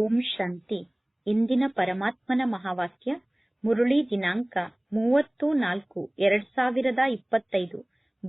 ಓಂ ಶಾಂತಿ. ಇಂದಿನ ಪರಮಾತ್ಮನ ಮಹಾವಾಕ್ಯ, ಮುರುಳಿ ದಿನಾಂಕ ಮೂವತ್ತು ನಾಲ್ಕು ಎರಡ್ ಸಾವಿರದ ಇಪ್ಪತ್ತೈದು.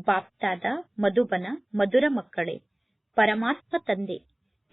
ಬಾಪ್ತಾದ, ಮಧುಬನ, ಮಧುರ ಮಕ್ಕಳೇ, ಪರಮಾತ್ಮ ತಂದೆ,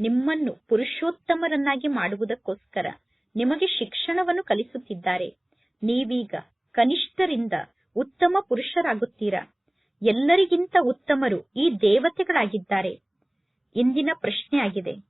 ನಿಮ್ಮನ್ನು ಪುರುಷೋತ್ತಮರನ್ನಾಗಿ ಮಾಡುವುದಕ್ಕೋಸ್ಕರ ನಿಮಗೆ ಶಿಕ್ಷಣವನ್ನು ಕಲಿಸುತ್ತಿದ್ದಾರೆ. ನೀವೀಗ ಕನಿಷ್ಠರಿಂದ ಉತ್ತಮ ಪುರುಷರಾಗುತ್ತೀರಾ? ಎಲ್ಲರಿಗಿಂತ ಉತ್ತಮರು ಈ ದೇವತೆಗಳಾಗಿದ್ದಾರೆ. ಇಂದಿನ ಪ್ರಶ್ನೆಯಾಗಿದೆ.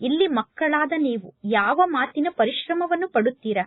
ಇಲ್ಲಿ ಮಕ್ಕಳಾದ ನೀವು ಯಾವ ಮಾತಿನ ಪರಿಶ್ರಮವನ್ನು ಪಡುತ್ತೀರಾ?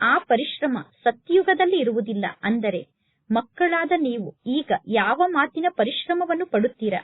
ಆ ಪರಿಶ್ರಮ ಸತ್ಯುಗದಲ್ಲಿ ಇರುವುದಿಲ್ಲ. ಅಂದರೆ ಮಕ್ಕಳಾದ ನೀವು ಈಗ ಯಾವ ಮಾತಿನ ಪರಿಶ್ರಮವನ್ನು ಪಡುತ್ತೀರಾ?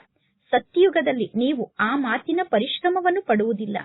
ಸತ್ಯುಗದಲ್ಲಿ ನೀವು ಆ ಮಾತಿನ ಪರಿಶ್ರಮವನ್ನು ಪಡುವುದಿಲ್ಲ.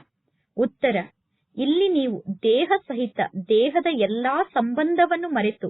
ಉತ್ತರ, ಇಲ್ಲಿ ನೀವು ದೇಹ ಸಹಿತ ದೇಹದ ಎಲ್ಲಾ ಸಂಬಂಧವನ್ನು ಮರೆತು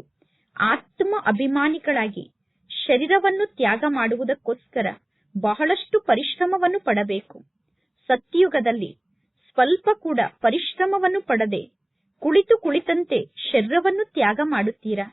ಆತ್ಮ ಅಭಿಮಾನಿಗಳಾಗಿ ಶರೀರವನ್ನು ತ್ಯಾಗ ಮಾಡುವುದಕ್ಕೋಸ್ಕರ ಬಹಳಷ್ಟು ಪರಿಶ್ರಮವನ್ನು ಪಡಬೇಕು. ಸತ್ಯುಗದಲ್ಲಿ ಸ್ವಲ್ಪ ಕೂಡ ಪರಿಶ್ರಮವನ್ನು ಪಡದೆ ಕುಳಿತು ಕುಳಿತಂತೆ ಶರೀರವನ್ನು ತ್ಯಾಗ ಮಾಡುತ್ತೀರಾ?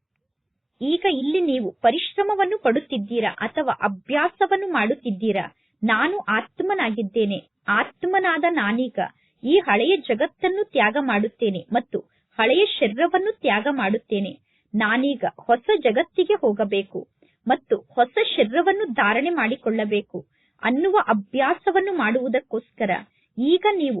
ಈಗ ಇಲ್ಲಿ ನೀವು ಪರಿಶ್ರಮವನ್ನು ಪಡುತ್ತಿದ್ದೀರಾ ಅಥವಾ ಅಭ್ಯಾಸವನ್ನು ಮಾಡುತ್ತಿದ್ದೀರಾ? ನಾನು ಆತ್ಮನಾಗಿದ್ದೇನೆ, ಆತ್ಮನಾದ ನಾನೀಗ ಈ ಹಳೆಯ ಜಗತ್ತನ್ನು ತ್ಯಾಗ ಮಾಡುತ್ತೇನೆ ಮತ್ತು ಹಳೆಯ ಶರೀರವನ್ನು ತ್ಯಾಗ ಮಾಡುತ್ತೇನೆ. ನಾನೀಗ ಹೊಸ ಜಗತ್ತಿಗೆ ಹೋಗಬೇಕು ಮತ್ತು ಹೊಸ ಶರೀರವನ್ನು ಧಾರಣೆ ಮಾಡಿಕೊಳ್ಳಬೇಕು. ಅನ್ನುವ ಅಭ್ಯಾಸವನ್ನು ಮಾಡುವುದಕ್ಕೋಸ್ಕರ ಈಗ ನೀವು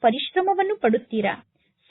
ಪರಿಶ್ರಮವನ್ನು ಪಡುತ್ತೀರಾ?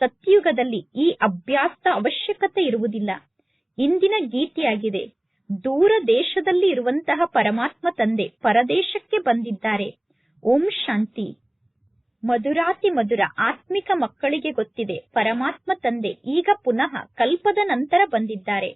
ಸತ್ಯುಗದಲ್ಲಿ ಈ ಅಭ್ಯಾಸದ ಅವಶ್ಯಕತೆ ಇರುವುದಿಲ್ಲ. ಇಂದಿನ ಗೀತೆಯಾಗಿದೆ, ದೂರ ದೇಶದಲ್ಲಿ ಇರುವಂತಹ ಪರಮಾತ್ಮ ತಂದೆ ಪರದೇಶಕ್ಕೆ ಬಂದಿದ್ದಾರೆ. ಓಂ ಶಾಂತಿ. ಮಧುರಾತಿ ಮಧುರ ಆತ್ಮಿಕ ಮಕ್ಕಳಿಗೆ ಗೊತ್ತಿದೆ, ಪರಮಾತ್ಮ ತಂದೆ ಈಗ ಪುನಃ ಕಲ್ಪದ ನಂತರ ಬಂದಿದ್ದಾರೆ.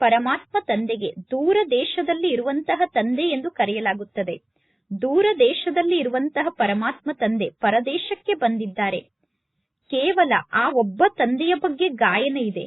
ಪರಮಾತ್ಮ ತಂದೆಗೆ ದೂರ ದೇಶದಲ್ಲಿ ಇರುವಂತಹ ತಂದೆ ಎಂದು ಕರೆಯಲಾಗುತ್ತದೆ. ದೂರ ದೇಶದಲ್ಲಿ ಇರುವಂತಹ ಪರಮಾತ್ಮ ತಂದೆ ಪರದೇಶಕ್ಕೆ ಬಂದಿದ್ದಾರೆ. ಕೇವಲ ಆ ಒಬ್ಬ ತಂದೆಯ ಬಗ್ಗೆ ಗಾಯನ ಇದೆ.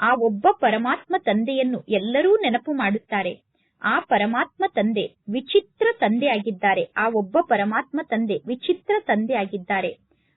ಆ ಒಬ್ಬ ಪರಮಾತ್ಮ ತಂದೆಯನ್ನು ಎಲ್ಲರೂ ನೆನಪು ಮಾಡುತ್ತಾರೆ. ಆ ಪರಮಾತ್ಮ ತಂದೆ ವಿಚಿತ್ರ ತಂದೆ ಆಗಿದ್ದಾರೆ ಆ ಒಬ್ಬ ಪರಮಾತ್ಮ ತಂದೆ ವಿಚಿತ್ರ ತಂದೆ ಆಗಿದ್ದಾರೆ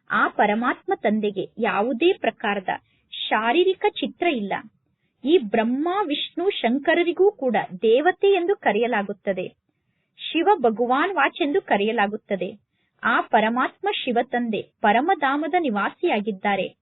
ಆ ಪರಮಾತ್ಮ ತಂದೆಗೆ ಯಾವುದೇ ಪ್ರಕಾರದ ಶಾರೀರಿಕ ಚಿತ್ರ ಇಲ್ಲ. ಈ ಬ್ರಹ್ಮ, ವಿಷ್ಣು, ಶಂಕರರಿಗೂ ಕೂಡ ದೇವತೆ ಎಂದು ಕರೆಯಲಾಗುತ್ತದೆ. ಶಿವ ಭಗವಾನ್ ವಾಚ್ ಎಂದು ಕರೆಯಲಾಗುತ್ತದೆ. ಆ ಪರಮಾತ್ಮ ಶಿವ ತಂದೆ, ಪರಮಧಾಮದ ನಿವಾಸಿಯಾಗಿದ್ದಾರೆ.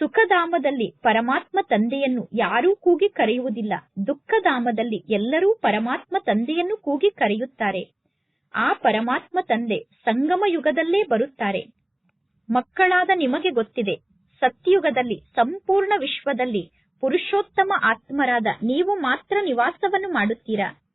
ಸುಖಧಾಮದಲ್ಲಿ ಪರಮಾತ್ಮ ತಂದೆಯನ್ನು ಯಾರೂ ಕೂಗಿ ಕರೆಯುವುದಿಲ್ಲ. ದುಃಖಧಾಮದಲ್ಲಿ ಎಲ್ಲರೂ ಪರಮಾತ್ಮ ತಂದೆಯನ್ನು ಕೂಗಿ ಕರೆಯುತ್ತಾರೆ. ಆ ಪರಮಾತ್ಮ ತಂದೆ ಸಂಗಮ ಯುಗದಲ್ಲೇ ಬರುತ್ತಾರೆ. ಮಕ್ಕಳಾದ ನಿಮಗೆ ಗೊತ್ತಿದೆ ಸತ್ಯಯುಗದಲ್ಲಿ ಸಂಪೂರ್ಣ ವಿಶ್ವದಲ್ಲಿ ಪುರುಷೋತ್ತಮ ಆತ್ಮರಾದ ನೀವು ಮಾತ್ರ ನಿವಾಸವನ್ನು ಮಾಡುತ್ತೀರಾ?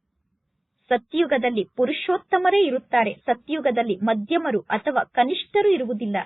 ಸತ್ಯಯುಗದಲ್ಲಿ ಪುರುಷೋತ್ತಮರೇ ಇರುತ್ತಾರೆ. ಸತ್ಯುಗದಲ್ಲಿ ಮಧ್ಯಮರು ಅಥವಾ ಕನಿಷ್ಠರು ಇರುವುದಿಲ್ಲ.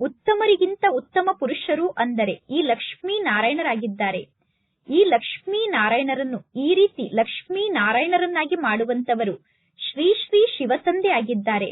ಉತ್ತಮರಿಗಿಂತ ಉತ್ತಮ ಪುರುಷರು ಅಂದರೆ ಈ ಲಕ್ಷ್ಮೀ ನಾರಾಯಣರಾಗಿದ್ದಾರೆ ಈ ಲಕ್ಷ್ಮೀ ನಾರಾಯಣರನ್ನು ಈ ರೀತಿ ಲಕ್ಷ್ಮೀ ನಾರಾಯಣರನ್ನಾಗಿ ಮಾಡುವಂತವರು ಶ್ರೀ ಶ್ರೀ ಶಿವತಂದೆ ಆಗಿದ್ದಾರೆ.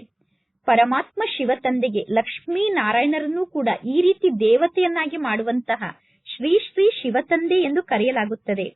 ಪರಮಾತ್ಮ ಶಿವತಂದೆಗೆ ಲಕ್ಷ್ಮೀ ನಾರಾಯಣರನ್ನು ಕೂಡ ಈ ರೀತಿ ದೇವತೆಯನ್ನಾಗಿ ಮಾಡುವಂತಹ ಶ್ರೀ ಶ್ರೀ ಶಿವತಂದೆ ಎಂದು ಕರೆಯಲಾಗುತ್ತದೆ.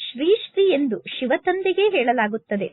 ಶ್ರೀ ಶ್ರೀ ಎಂದು ಶಿವತಂದೆಗೆ ಹೇಳಲಾಗುತ್ತದೆ.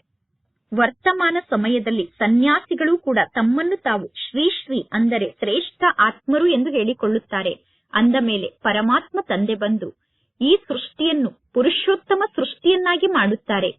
ವರ್ತಮಾನ ಸಮಯದಲ್ಲಿ ಸನ್ಯಾಸಿಗಳು ಕೂಡ ತಮ್ಮನ್ನು ತಾವು ಶ್ರೀ ಶ್ರೀ ಅಂದರೆ ಶ್ರೇಷ್ಠ ಆತ್ಮರು ಎಂದು ಹೇಳಿಕೊಳ್ಳುತ್ತಾರೆ. ಅಂದ ಮೇಲೆ ಪರಮಾತ್ಮ ತಂದೆ ಬಂದು ಈ ಸೃಷ್ಟಿಯನ್ನು ಪುರುಷೋತ್ತಮ ಸೃಷ್ಟಿಯನ್ನಾಗಿ ಮಾಡುತ್ತಾರೆ.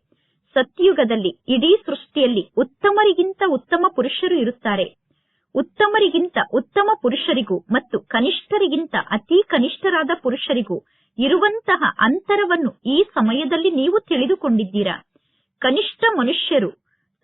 ಸತ್ಯುಗದಲ್ಲಿ ಇಡೀ ಸೃಷ್ಟಿಯಲ್ಲಿ ಉತ್ತಮರಿಗಿಂತ ಉತ್ತಮ ಪುರುಷರು ಇರುತ್ತಾರೆ. ಉತ್ತಮರಿಗಿಂತ ಉತ್ತಮ ಪುರುಷರಿಗೂ ಮತ್ತು ಕನಿಷ್ಠರಿಗಿಂತ ಅತಿ ಕನಿಷ್ಠರಾದ ಪುರುಷರಿಗೂ ಇರುವಂತಹ ಅಂತರವನ್ನು ಈ ಸಮಯದಲ್ಲಿ ನೀವು ತಿಳಿದುಕೊಂಡಿದ್ದೀರಾ? ಕನಿಷ್ಠ ಮನುಷ್ಯರು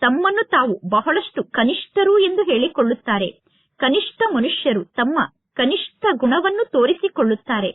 ತಮ್ಮನ್ನು ತಾವು ಬಹಳಷ್ಟು ಕನಿಷ್ಠರು ಎಂದು ಹೇಳಿಕೊಳ್ಳುತ್ತಾರೆ. ಕನಿಷ್ಠ ಮನುಷ್ಯರು ತಮ್ಮ ಕನಿಷ್ಠ ಗುಣವನ್ನು ತೋರಿಸಿಕೊಳ್ಳುತ್ತಾರೆ.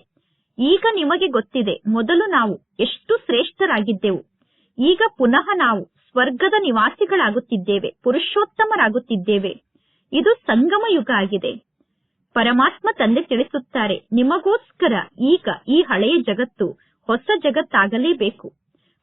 ಈಗ ನಿಮಗೆ ಗೊತ್ತಿದೆ, ಮೊದಲು ನಾವು ಎಷ್ಟು ಶ್ರೇಷ್ಠರಾಗಿದ್ದೆವು. ಈಗ ಪುನಃ ನಾವು ಸ್ವರ್ಗದ ನಿವಾಸಿಗಳಾಗುತ್ತಿದ್ದೇವೆ, ಪುರುಷೋತ್ತಮರಾಗುತ್ತಿದ್ದೇವೆ. ಇದು ಸಂಗಮ ಯುಗ ಆಗಿದೆ. ಪರಮಾತ್ಮ ತಂದೆ ತಿಳಿಸುತ್ತಾರೆ, ನಿಮಗೋಸ್ಕರ ಈಗ ಈ ಹಳೆಯ ಜಗತ್ತು, ಹೊಸ ಜಗತ್ತಾಗಲೇಬೇಕು.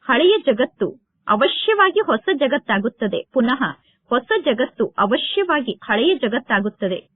ಹಳೆಯ ಜಗತ್ತು ಅವಶ್ಯವಾಗಿ ಹೊಸ ಜಗತ್ತಾಗುತ್ತದೆ. ಪುನಃ ಹೊಸ ಜಗತ್ತು ಅವಶ್ಯವಾಗಿ ಹಳೆಯ ಜಗತ್ತಾಗುತ್ತದೆ.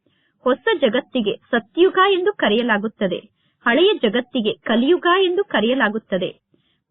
ಹೊಸ ಜಗತ್ತಿಗೆ ಸತ್ಯುಗ ಎಂದು ಕರೆಯಲಾಗುತ್ತದೆ. ಹಳೆಯ ಜಗತ್ತಿಗೆ ಕಲಿಯುಗ ಎಂದು ಕರೆಯಲಾಗುತ್ತದೆ.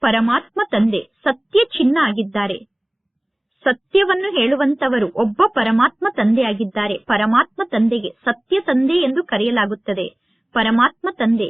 ಪರಮಾತ್ಮ ತಂದೆ ಸತ್ಯ ಚಿನ್ನ ಆಗಿದ್ದಾರೆ. ಸತ್ಯವನ್ನು ಹೇಳುವಂತವರು ಒಬ್ಬ ಪರಮಾತ್ಮ ತಂದೆಯಾಗಿದ್ದಾರೆ. ಪರಮಾತ್ಮ ತಂದೆಗೆ ಸತ್ಯ ತಂದೆ ಎಂದು ಕರೆಯಲಾಗುತ್ತದೆ. ಪರಮಾತ್ಮ ತಂದೆ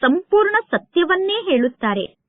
ಸಂಪೂರ್ಣ ಸತ್ಯವನ್ನೇ ಹೇಳುತ್ತಾರೆ.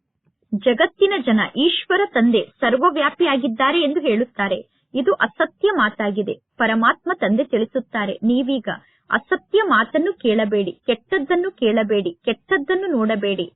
ಜಗತ್ತಿನ ಜನ ಈಶ್ವರ ತಂದೆ ಸರ್ವವ್ಯಾಪಿಯಾಗಿದ್ದಾರೆ ಎಂದು ಹೇಳುತ್ತಾರೆ. ಇದು ಅಸತ್ಯ ಮಾತಾಗಿದೆ. ಪರಮಾತ್ಮ ತಂದೆ ತಿಳಿಸುತ್ತಾರೆ. ನೀವೀಗ ಅಸತ್ಯ ಮಾತನ್ನು ಕೇಳಬೇಡಿ, ಕೆಟ್ಟದ್ದನ್ನು ಕೇಳಬೇಡಿ, ಕೆಟ್ಟದ್ದನ್ನು ನೋಡಬೇಡಿ.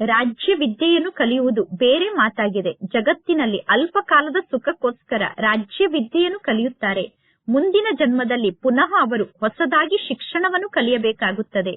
ರಾಜ್ಯ ವಿದ್ಯೆಯನ್ನು ಕಲಿಯುವುದು ಬೇರೆ ಮಾತಾಗಿದೆ. ಜಗತ್ತಿನಲ್ಲಿ ಅಲ್ಪ ಕಾಲದ ಸುಖಕ್ಕೋಸ್ಕರ ರಾಜ್ಯ ವಿದ್ಯೆಯನ್ನು ಕಲಿಯುತ್ತಾರೆ. ಮುಂದಿನ ಜನ್ಮದಲ್ಲಿ ಪುನಃ ಅವರು ಹೊಸದಾಗಿ ಶಿಕ್ಷಣವನ್ನು ಕಲಿಯಬೇಕಾಗುತ್ತದೆ.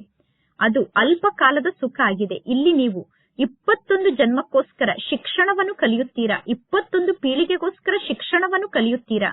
ಅದು ಅಲ್ಪ ಕಾಲದ ಸುಖ ಆಗಿದೆ. ಇಲ್ಲಿ ನೀವು ಇಪ್ಪತ್ತೊಂದು ಜನ್ಮಕ್ಕೋಸ್ಕರ ಶಿಕ್ಷಣವನ್ನು ಕಲಿಯುತ್ತೀರಾ? ಇಪ್ಪತ್ತೊಂದು ಪೀಳಿಗೆಗೋಸ್ಕರ ಶಿಕ್ಷಣವನ್ನು ಕಲಿಯುತ್ತೀರಾ?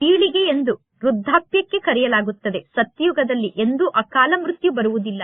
ಪೀಳಿಗೆ ಎಂದು ವೃದ್ಧಾಪ್ಯಕ್ಕೆ ಕರೆಯಲಾಗುತ್ತದೆ. ಸತ್ಯಯುಗದಲ್ಲಿ ಎಂದೂ ಅಕಾಲ ಮೃತ್ಯು ಬರುವುದಿಲ್ಲ.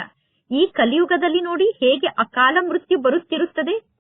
ಈ ಕಲಿಯುಗದಲ್ಲಿ ನೋಡಿ ಹೇಗೆ ಅಕಾಲ ಮೃತ್ಯು ಬರುತ್ತಿರುತ್ತದೆ?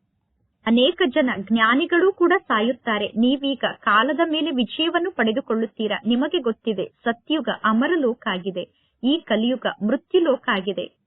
ಅನೇಕ ಜನ ಜ್ಞಾನಿಗಳು ಕೂಡ ಸಾಯುತ್ತಾರೆ. ನೀವೀಗ ಕಾಲದ ಮೇಲೆ ವಿಜಯವನ್ನು ಪಡೆದುಕೊಳ್ಳುತ್ತೀರಾ? ನಿಮಗೆ ಗೊತ್ತಿದೆ, ಸತ್ಯುಗ ಅಮರ ಲೋಕ ಆಗಿದೆ. ಈ ಕಲಿಯುಗ ಮೃತ್ಯು ಲೋಕ ಆಗಿದೆ.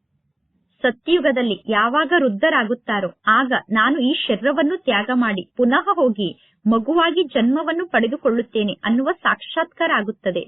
ಸತ್ಯಯುಗದಲ್ಲಿ ಯಾವಾಗ ವೃದ್ಧರಾಗುತ್ತಾರೋ, ಆಗ ನಾನು ಈ ಶರೀರವನ್ನು ತ್ಯಾಗ ಮಾಡಿ ಪುನಃ ಹೋಗಿ ಮಗುವಾಗಿ ಜನ್ಮವನ್ನು ಪಡೆದುಕೊಳ್ಳುತ್ತೇನೆ ಅನ್ನುವ ಸಾಕ್ಷಾತ್ಕಾರ ಆಗುತ್ತದೆ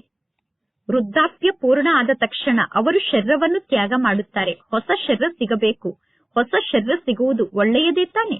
ವೃದ್ಧಾಪ್ಯ ಪೂರ್ಣ ಆದ ತಕ್ಷಣ ಅವರು ಶರೀರವನ್ನು ತ್ಯಾಗ ಮಾಡುತ್ತಾರೆ. ಹೊಸ ಶರೀರ ಸಿಗಬೇಕು. ಹೊಸ ಶರೀರ ಸಿಗುವುದು ಒಳ್ಳೆಯದೇ ತಾನೆ?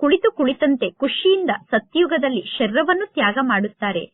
ಕುಳಿತು ಕುಳಿತಂತೆ ಖುಷಿಯಿಂದ ಸತ್ಯಯುಗದಲ್ಲಿ ಶರೀರವನ್ನು ತ್ಯಾಗ ಮಾಡುತ್ತಾರೆ.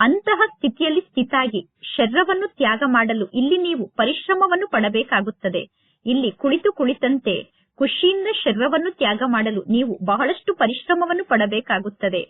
ಅಂತಹ ಸ್ಥಿತಿಯಲ್ಲಿ ಸ್ಥಿತಾಗಿ ಶರೀರವನ್ನು ತ್ಯಾಗ ಮಾಡಲು ಇಲ್ಲಿ ನೀವು ಪರಿಶ್ರಮವನ್ನು ಪಡಬೇಕಾಗುತ್ತದೆ. ಇಲ್ಲಿ ಕುಳಿತು ಕುಳಿತಂತೆ ಖುಷಿಯಿಂದ ಶರೀರವನ್ನು ತ್ಯಾಗ ಮಾಡಲು ನೀವು ಬಹಳಷ್ಟು ಪರಿಶ್ರಮವನ್ನು ಪಡಬೇಕಾಗುತ್ತದೆ.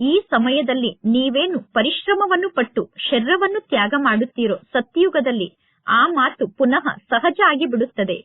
ಈ ಸಮಯದಲ್ಲಿ ನೀವೇನು ಪರಿಶ್ರಮವನ್ನು ಪಟ್ಟು ಶರೀರವನ್ನು ತ್ಯಾಗ ಮಾಡುತ್ತೀರೋ ಸತ್ಯಯುಗದಲ್ಲಿ ಆ ಮಾತು ಪುನಃ ಸಹಜ ಆಗಿ ಬಿಡುತ್ತದೆ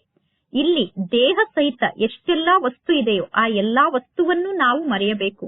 ಇಲ್ಲಿ ದೇಹ ಸಹಿತ ಎಷ್ಟೆಲ್ಲಾ ವಸ್ತು ಇದೆಯೋ ಆ ಎಲ್ಲಾ ವಸ್ತುವನ್ನು ನಾವು ಮರೆಯಬೇಕು.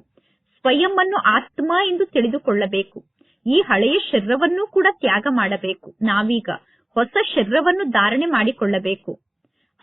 ಸ್ವಯಂ ಅನ್ನು ಆತ್ಮ ಎಂದು ತಿಳಿದುಕೊಳ್ಳಬೇಕು. ಈ ಹಳೆಯ ಶರೀರವನ್ನೂ ಕೂಡ ತ್ಯಾಗ ಮಾಡಬೇಕು. ನಾವೀಗ ಹೊಸ ಶರೀರವನ್ನು ಧಾರಣೆ ಮಾಡಿಕೊಳ್ಳಬೇಕು.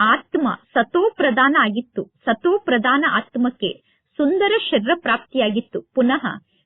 ಆತ್ಮ ಸತೋ ಪ್ರಧಾನ ಆಗಿತ್ತು. ಸತೋ ಪ್ರಧಾನ ಆತ್ಮಕ್ಕೆ ಸುಂದರ ಶರೀರ ಪ್ರಾಪ್ತಿಯಾಗಿತ್ತು. ಪುನಃ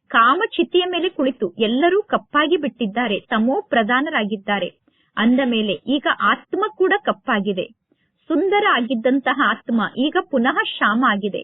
ಕಾಮಚಿತಿಯ ಮೇಲೆ ಕುಳಿತು ಎಲ್ಲರೂ ಕಪ್ಪಾಗಿ ಬಿಟ್ಟಿದ್ದಾರೆ. ತಮೋ ಪ್ರಧಾನರಾಗಿದ್ದಾರೆ. ಅಂದ ಮೇಲೆ ಈಗ ಆತ್ಮ ಕೂಡ ಕಪ್ಪಾಗಿದೆ. ಸುಂದರ ಆಗಿದ್ದಂತಹ ಆತ್ಮ ಈಗ ಪುನಃ ಶ್ಯಾಮ ಆಗಿದೆ.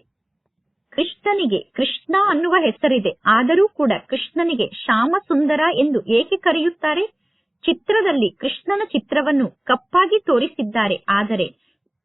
ಕೃಷ್ಣನಿಗೆ ಕೃಷ್ಣ ಅನ್ನುವ ಹೆಸರಿದೆ. ಆದರೂ ಕೂಡ ಕೃಷ್ಣನಿಗೆ ಶ್ಯಾಮ ಸುಂದರ ಎಂದು ಏಕೆ ಕರೆಯುತ್ತಾರೆ? ಚಿತ್ರದಲ್ಲಿ ಕೃಷ್ಣನ ಚಿತ್ರವನ್ನು ಕಪ್ಪಾಗಿ ತೋರಿಸಿದ್ದಾರೆ. ಆದರೆ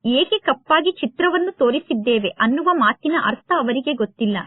ಏಕೆ ಕಪ್ಪಾಗಿ ಚಿತ್ರವನ್ನು ತೋರಿಸಿದ್ದೇವೆ ಅನ್ನುವ ಮಾತಿನ ಅರ್ಥ ಅವರಿಗೆ ಗೊತ್ತಿಲ್ಲ.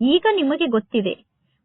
ಈಗ ನಿಮಗೆ ಗೊತ್ತಿದೆ.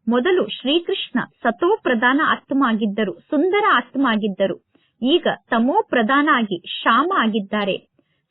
ಮೊದಲು ಶ್ರೀಕೃಷ್ಣ ಸತೋ ಪ್ರಧಾನ ಆತ್ಮ ಆಗಿದ್ದರು ಸುಂದರ ಆತ್ಮ ಆಗಿದ್ದರು ಈಗ ತಮೋ ಪ್ರಧಾನ ಆಗಿ ಶ್ಯಾಮ ಆಗಿದ್ದಾರೆ.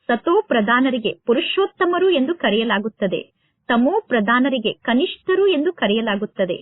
ಸತೋ ಪ್ರಧಾನರಿಗೆ ಪುರುಷೋತ್ತಮರು ಎಂದು ಕರೆಯಲಾಗುತ್ತದೆ. ತಮೋ ಪ್ರಧಾನರಿಗೆ ಕನಿಷ್ಠರು ಎಂದು ಕರೆಯಲಾಗುತ್ತದೆ.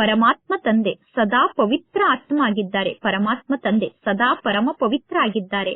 ಪರಮಾತ್ಮ ತಂದೆ ಸದಾ ಪವಿತ್ರ ಆತ್ಮ ಆಗಿದ್ದಾರೆ ಪರಮಾತ್ಮ ತಂದೆ ಸದಾ ಪರಮ ಪವಿತ್ರ ಆಗಿದ್ದಾರೆ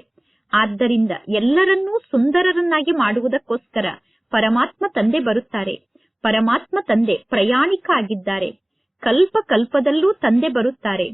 ಆದ್ದರಿಂದ ಎಲ್ಲರನ್ನೂ ಸುಂದರರನ್ನಾಗಿ ಮಾಡುವುದಕ್ಕೋಸ್ಕರ ಪರಮಾತ್ಮ ತಂದೆ ಬರುತ್ತಾರೆ. ಪರಮಾತ್ಮ ತಂದೆ ಪ್ರಯಾಣಿಕ ಆಗಿದ್ದಾರೆ. ಕಲ್ಪ ಕಲ್ಪದಲ್ಲೂ ತಂದೆ ಬರುತ್ತಾರೆ.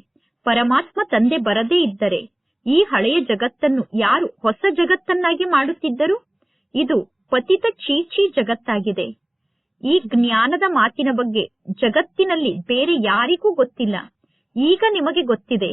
ಪರಮಾತ್ಮ ತಂದೆ ಬರದೇ ಇದ್ದರೆ ಈ ಹಳೆಯ ಜಗತ್ತನ್ನು ಯಾರು ಹೊಸ ಜಗತ್ತನ್ನಾಗಿ ಮಾಡುತ್ತಿದ್ದರು? ಇದು ಪತಿತ ಚೀಚಿ ಜಗತ್ತಾಗಿದೆ. ಈ ಜ್ಞಾನದ ಮಾತಿನ ಬಗ್ಗೆ ಜಗತ್ತಿನಲ್ಲಿ ಬೇರೆ ಯಾರಿಗೂ ಗೊತ್ತಿಲ್ಲ. ಈಗ ನಿಮಗೆ ಗೊತ್ತಿದೆ.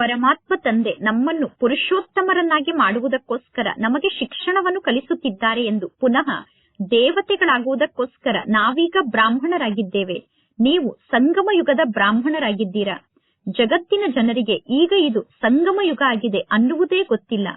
ಪರಮಾತ್ಮ ತಂದೆ ನಮ್ಮನ್ನು ಪುರುಷೋತ್ತಮರನ್ನಾಗಿ ಮಾಡುವುದಕ್ಕೋಸ್ಕರ ನಮಗೆ ಶಿಕ್ಷಣವನ್ನು ಕಲಿಸುತ್ತಿದ್ದಾರೆ ಎಂದು ಪುನಃ ದೇವತೆಗಳಾಗುವುದಕ್ಕೋಸ್ಕರ ನಾವೀಗ ಬ್ರಾಹ್ಮಣರಾಗಿದ್ದೇವೆ. ನೀವು ಸಂಗಮ ಯುಗದ ಬ್ರಾಹ್ಮಣರಾಗಿದ್ದೀರಾ? ಜಗತ್ತಿನ ಜನರಿಗೆ ಈಗ ಇದು ಸಂಗಮ ಯುಗ ಆಗಿದೆ ಅನ್ನುವುದೇ ಗೊತ್ತಿಲ್ಲ.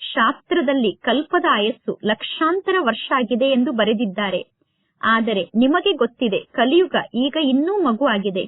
ಶಾಸ್ತ್ರದಲ್ಲಿ ಕಲ್ಪದ ಆಯಸ್ಸು ಲಕ್ಷಾಂತರ ವರ್ಷ ಆಗಿದೆ ಎಂದು ಬರೆದಿದ್ದಾರೆ. ಆದರೆ ನಿಮಗೆ ಗೊತ್ತಿದೆ, ಕಲಿಯುಗ ಈಗ ಇನ್ನೂ ಮಗು ಆಗಿದೆ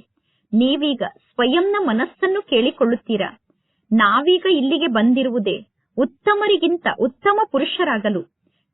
ನೀವೀಗ ಸ್ವಯಂನ ಮನಸ್ಸನ್ನು ಕೇಳಿಕೊಳ್ಳುತ್ತೀರಾ. ನಾವೀಗ ಇಲ್ಲಿಗೆ ಬಂದಿರುವುದೇ ಉತ್ತಮರಿಗಿಂತ ಉತ್ತಮ ಪುರುಷರಾಗಲು.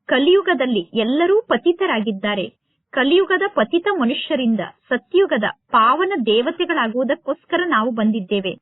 ಕಲಿಯುಗದಲ್ಲಿ ಎಲ್ಲರೂ ಪತಿತರಾಗಿದ್ದಾರೆ. ಕಲಿಯುಗದ ಪತಿತ ಮನುಷ್ಯರಿಂದ ಸತ್ಯುಗದ ಪಾವನ ದೇವತೆಗಳಾಗುವುದಕ್ಕೋಸ್ಕರ ನಾವು ಬಂದಿದ್ದೇವೆ.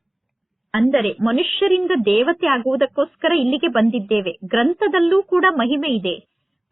ಅಂದರೆ ಮನುಷ್ಯರಿಂದ ದೇವತೆ ಆಗುವುದಕ್ಕೋಸ್ಕರ ಇಲ್ಲಿಗೆ ಬಂದಿದ್ದೇವೆ. ಗ್ರಂಥದಲ್ಲೂ ಕೂಡ ಮಹಿಮೆ ಇದೆ.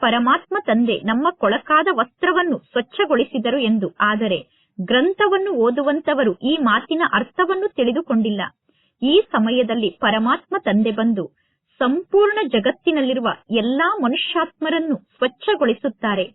ಪರಮಾತ್ಮ ತಂದೆ ನಮ್ಮ ಕೊಳಕಾದ ವಸ್ತ್ರವನ್ನು ಸ್ವಚ್ಛಗೊಳಿಸಿದರು ಎಂದು. ಆದರೆ ಗ್ರಂಥವನ್ನು ಓದುವಂತವರು ಈ ಮಾತಿನ ಅರ್ಥವನ್ನು ತಿಳಿದುಕೊಂಡಿಲ್ಲ. ಈ ಸಮಯದಲ್ಲಿ ಪರಮಾತ್ಮ ತಂದೆ ಬಂದು ಸಂಪೂರ್ಣ ಜಗತ್ತಿನಲ್ಲಿರುವ ಎಲ್ಲಾ ಮನುಷ್ಯಾತ್ಮರನ್ನು ಸ್ವಚ್ಛಗೊಳಿಸುತ್ತಾರೆ.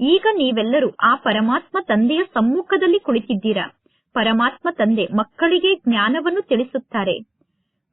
ಈಗ ನೀವೆಲ್ಲರೂ ಆ ಪರಮಾತ್ಮ ತಂದೆಯ ಸಮ್ಮುಖದಲ್ಲಿ ಕುಳಿತಿದ್ದೀರಾ? ಪರಮಾತ್ಮ ತಂದೆ ಮಕ್ಕಳಿಗೆ ಜ್ಞಾನವನ್ನು ತಿಳಿಸುತ್ತಾರೆ.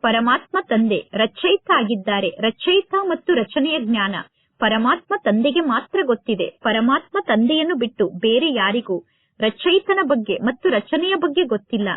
ಪರಮಾತ್ಮ ತಂದೆ ರಚಯಿತ ಆಗಿದ್ದಾರೆ ರಚಯಿತ ಮತ್ತು ರಚನೆಯ ಜ್ಞಾನ. ಪರಮಾತ್ಮ ತಂದೆಗೆ ಮಾತ್ರ ಗೊತ್ತಿದೆ. ಪರಮಾತ್ಮ ತಂದೆಯನ್ನು ಬಿಟ್ಟು ಬೇರೆ ಯಾರಿಗೂ ರಚಯಿತನ ಬಗ್ಗೆ ಮತ್ತು ರಚನೆಯ ಬಗ್ಗೆ ಗೊತ್ತಿಲ್ಲ.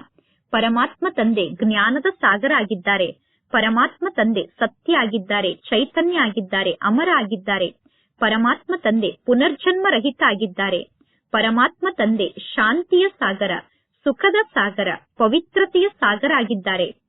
ಪರಮಾತ್ಮ ತಂದೆ ಜ್ಞಾನದ ಸಾಗರ ಆಗಿದ್ದಾರೆ. ಪರಮಾತ್ಮ ತಂದೆ ಸತ್ಯ ಆಗಿದ್ದಾರೆ, ಚೈತನ್ಯ ಆಗಿದ್ದಾರೆ, ಅಮರ ಆಗಿದ್ದಾರೆ. ಪರಮಾತ್ಮ ತಂದೆ ಪುನರ್ಜನ್ಮ ರಹಿತ ಆಗಿದ್ದಾರೆ. ಪರಮಾತ್ಮ ತಂದೆ ಶಾಂತಿಯ ಸಾಗರ, ಸುಖದ ಸಾಗರ, ಪವಿತ್ರತೆಯ ಸಾಗರ ಆಗಿದ್ದಾರೆ.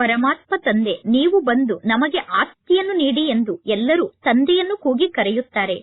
ಪರಮಾತ್ಮ ತಂದೆ, ನೀವು ಬಂದು ನಮಗೆ ಆಸ್ತಿಯನ್ನು ನೀಡಿ ಎಂದು ಎಲ್ಲರೂ ತಂದೆಯನ್ನು ಕೂಗಿ ಕರೆಯುತ್ತಾರೆ.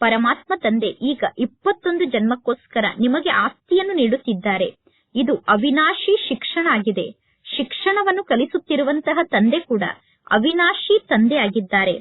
ಪರಮಾತ್ಮ ತಂದೆ ಈಗ ಇಪ್ಪತ್ತೊಂದು ಜನ್ಮಕ್ಕೋಸ್ಕರ ನಿಮಗೆ ಆಸ್ತಿಯನ್ನು ನೀಡುತ್ತಿದ್ದಾರೆ. ಇದು ಅವಿನಾಶಿ ಶಿಕ್ಷಣ ಆಗಿದೆ. ಶಿಕ್ಷಣವನ್ನು ಕಲಿಸುತ್ತಿರುವಂತಹ ತಂದೆ ಕೂಡ ಅವಿನಾಶಿ ತಂದೆ ಆಗಿದ್ದಾರೆ.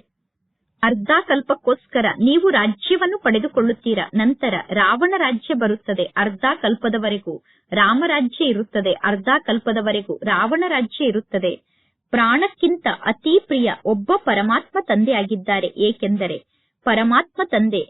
ಅರ್ಧ ಕಲ್ಪಕ್ಕೋಸ್ಕರ ನೀವು ರಾಜ್ಯವನ್ನು ಪಡೆದುಕೊಳ್ಳುತ್ತೀರಾ. ನಂತರ ರಾವಣ ರಾಜ್ಯ ಬರುತ್ತದೆ. ಅರ್ಧ ಕಲ್ಪದವರೆಗೂ ರಾಮರಾಜ್ಯ ಇರುತ್ತದೆ. ಅರ್ಧ ಕಲ್ಪದವರೆಗೂ ರಾವಣ ರಾಜ್ಯ ಇರುತ್ತದೆ. ಪ್ರಾಣಕ್ಕಿಂತ ಅತಿ ಪ್ರಿಯ ಒಬ್ಬ ಪರಮಾತ್ಮ ತಂದೆ ಆಗಿದ್ದಾರೆ ಏಕೆಂದರೆ ಪರಮಾತ್ಮ ತಂದೆ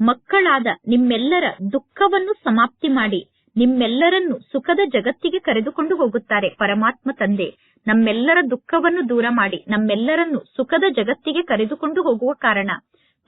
ಮಕ್ಕಳಾದ ನಿಮ್ಮೆಲ್ಲರ ದುಃಖವನ್ನು ಸಮಾಪ್ತಿ ಮಾಡಿ ನಿಮ್ಮೆಲ್ಲರನ್ನು ಸುಖದ ಜಗತ್ತಿಗೆ ಕರೆದುಕೊಂಡು ಹೋಗುತ್ತಾರೆ ಪರಮಾತ್ಮ ತಂದೆ. ನಮ್ಮೆಲ್ಲರ ದುಃಖವನ್ನು ದೂರ ಮಾಡಿ ನಮ್ಮೆಲ್ಲರನ್ನು ಸುಖದ ಜಗತ್ತಿಗೆ ಕರೆದುಕೊಂಡು ಹೋಗುವ ಕಾರಣ.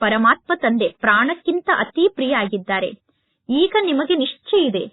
ಪರಮಾತ್ಮ ತಂದೆ ಪ್ರಾಣಕ್ಕಿಂತ ಅತಿ ಪ್ರಿಯ ಆಗಿದ್ದಾರೆ ಈಗ ನಿಮಗೆ ನಿಶ್ಚಯ ಇದೆ.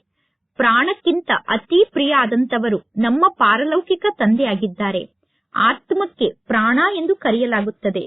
ಪ್ರಾಣಕ್ಕಿಂತ ಅತಿ ಪ್ರಿಯ ಆದಂತವರು ನಮ್ಮ ಪಾರಲೌಕಿಕ ತಂದೆಯಾಗಿದ್ದಾರೆ. ಆತ್ಮಕ್ಕೆ ಪ್ರಾಣ ಎಂದು ಕರೆಯಲಾಗುತ್ತದೆ.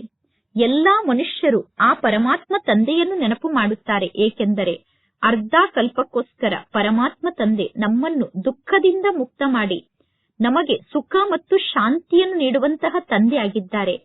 ಎಲ್ಲಾ ಮನುಷ್ಯರು ಆ ಪರಮಾತ್ಮ ತಂದೆಯನ್ನು ನೆನಪು ಮಾಡುತ್ತಾರೆ. ಏಕೆಂದರೆ ಅರ್ಧ ಕಲ್ಪಕ್ಕೋಸ್ಕರ ಪರಮಾತ್ಮ ತಂದೆ ನಮ್ಮನ್ನು ದುಃಖದಿಂದ ಮುಕ್ತ ಮಾಡಿ ನಮಗೆ ಸುಖ ಮತ್ತು ಶಾಂತಿಯನ್ನು ನೀಡುವಂತಹ ತಂದೆಯಾಗಿದ್ದಾರೆ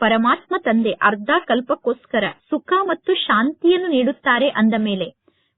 ಪರಮಾತ್ಮ ತಂದೆ ಅರ್ಧ ಕಲ್ಪಕ್ಕೋಸ್ಕರ ಸುಖ ಮತ್ತು ಶಾಂತಿಯನ್ನು ನೀಡುತ್ತಾರೆ ಅಂದ ಮೇಲೆ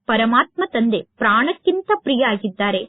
ಪರಮಾತ್ಮ ತಂದೆ ಪ್ರಾಣಕ್ಕಿಂತ ಪ್ರಿಯ ಆಗಿದ್ದಾರೆ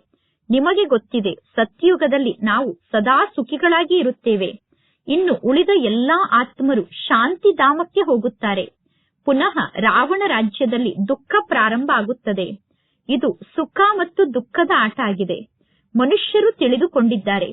ನಿಮಗೆ ಗೊತ್ತಿದೆ ಸತ್ಯುಗದಲ್ಲಿ ನಾವು ಸದಾ ಸುಖಿಗಳಾಗಿ ಇರುತ್ತೇವೆ. ಇನ್ನು ಉಳಿದ ಎಲ್ಲಾ ಆತ್ಮರು ಶಾಂತಿಧಾಮಕ್ಕೆ ಹೋಗುತ್ತಾರೆ. ಪುನಃ ರಾವಣ ರಾಜ್ಯದಲ್ಲಿ ದುಃಖ ಪ್ರಾರಂಭ ಆಗುತ್ತದೆ. ಇದು ಸುಖ ಮತ್ತು ದುಃಖದ ಆಟ ಆಗಿದೆ. ಮನುಷ್ಯರು ತಿಳಿದುಕೊಂಡಿದ್ದಾರೆ.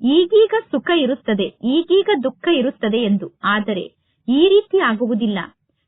ಈಗೀಗ ಸುಖ ಇರುತ್ತದೆ, ಈಗೀಗ ದುಃಖ ಇರುತ್ತದೆ ಎಂದು. ಆದರೆ ಈ ರೀತಿ ಆಗುವುದಿಲ್ಲ.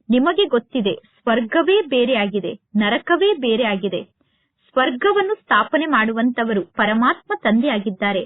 ನಿಮಗೆ ಗೊತ್ತಿದೆ, ಸ್ವರ್ಗವೇ ಬೇರೆಯಾಗಿದೆ ನರಕವೇ ಬೇರೆ ಆಗಿದೆ. ಸ್ವರ್ಗವನ್ನು ಸ್ಥಾಪನೆ ಮಾಡುವಂತವರು ಪರಮಾತ್ಮ ತಂದೆಯಾಗಿದ್ದಾರೆ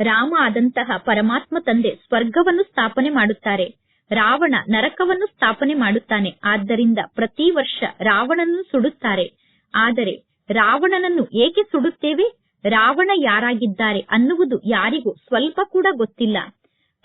ರಾಮ ಆದಂತಹ ಪರಮಾತ್ಮ ತಂದೆ ಸ್ವರ್ಗವನ್ನು ಸ್ಥಾಪನೆ ಮಾಡುತ್ತಾರೆ. ರಾವಣ ನರಕವನ್ನು ಸ್ಥಾಪನೆ ಮಾಡುತ್ತಾನೆ. ಆದ್ದರಿಂದ ಪ್ರತಿ ವರ್ಷ ರಾವಣನನ್ನು ಸುಡುತ್ತಾರೆ. ಆದರೆ ರಾವಣನನ್ನು ಏಕೆ ಸುಡುತ್ತೇವೆ? ರಾವಣ ಯಾರಾಗಿದ್ದಾರೆ ಅನ್ನುವುದು ಯಾರಿಗೂ ಸ್ವಲ್ಪ ಕೂಡ ಗೊತ್ತಿಲ್ಲ.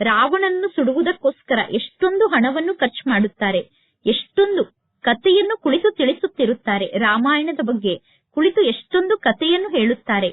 ರಾವಣನನ್ನು ಸುಡುವುದಕ್ಕೋಸ್ಕರ ಎಷ್ಟೊಂದು ಹಣವನ್ನು ಖರ್ಚು ಮಾಡುತ್ತಾರೆ. ಎಷ್ಟೊಂದು ಕಥೆಯನ್ನು ಕುಳಿತು ತಿಳಿಸುತ್ತಿರುತ್ತಾರೆ. ರಾಮಾಯಣದ ಬಗ್ಗೆ ಕುಳಿತು ಎಷ್ಟೊಂದು ಕಥೆಯನ್ನು ಹೇಳುತ್ತಾರೆ.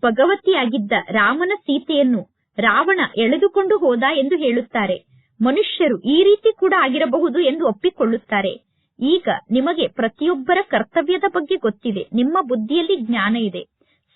ಭಗವತಿಯಾಗಿದ್ದ ರಾಮನ ಸೀತೆಯನ್ನು ರಾವಣ ಎಳೆದುಕೊಂಡು ಹೋದ ಎಂದು ಹೇಳುತ್ತಾರೆ. ಮನುಷ್ಯರು ಈ ರೀತಿ ಕೂಡ ಆಗಿರಬಹುದು ಎಂದು ಒಪ್ಪಿಕೊಳ್ಳುತ್ತಾರೆ. ಈಗ ನಿಮಗೆ ಪ್ರತಿಯೊಬ್ಬರ ಕರ್ತವ್ಯದ ಬಗ್ಗೆ ಗೊತ್ತಿದೆ. ನಿಮ್ಮ ಬುದ್ಧಿಯಲ್ಲಿ ಜ್ಞಾನ ಇದೆ.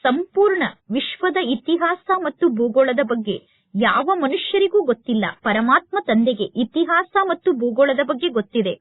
ಸಂಪೂರ್ಣ ವಿಶ್ವದ ಇತಿಹಾಸ ಮತ್ತು ಭೂಗೋಳದ ಬಗ್ಗೆ ಯಾವ ಮನುಷ್ಯರಿಗೂ ಗೊತ್ತಿಲ್ಲ. ಪರಮಾತ್ಮ ತಂದೆಗೆ ಇತಿಹಾಸ ಮತ್ತು ಭೂಗೋಳದ ಬಗ್ಗೆ ಗೊತ್ತಿದೆ.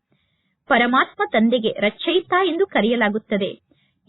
ಪರಮಾತ್ಮ ತಂದೆಗೆ ರಚಯಿತ ಎಂದು ಕರೆಯಲಾಗುತ್ತದೆ.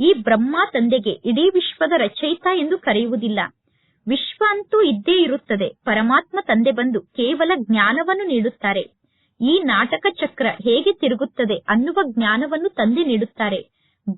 ಈ ಬ್ರಹ್ಮ ತಂದೆಗೆ ಇಡೀ ವಿಶ್ವದ ರಚಯಿತ ಎಂದು ಕರೆಯುವುದಿಲ್ಲ. ವಿಶ್ವ ಅಂತೂ ಇದ್ದೇ ಇರುತ್ತದೆ. ಪರಮಾತ್ಮ ತಂದೆ ಬಂದು ಕೇವಲ ಜ್ಞಾನವನ್ನು ನೀಡುತ್ತಾರೆ. ಈ ನಾಟಕ ಚಕ್ರ ಹೇಗೆ ತಿರುಗುತ್ತದೆ ಅನ್ನುವ ಜ್ಞಾನವನ್ನು ತಂದೆ ನೀಡುತ್ತಾರೆ.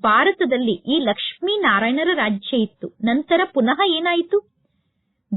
ಭಾರತದಲ್ಲಿ ಈ ಲಕ್ಷ್ಮೀ ನಾರಾಯಣರ ರಾಜ್ಯ ಇತ್ತು. ನಂತರ ಪುನಃ ಏನಾಯಿತು?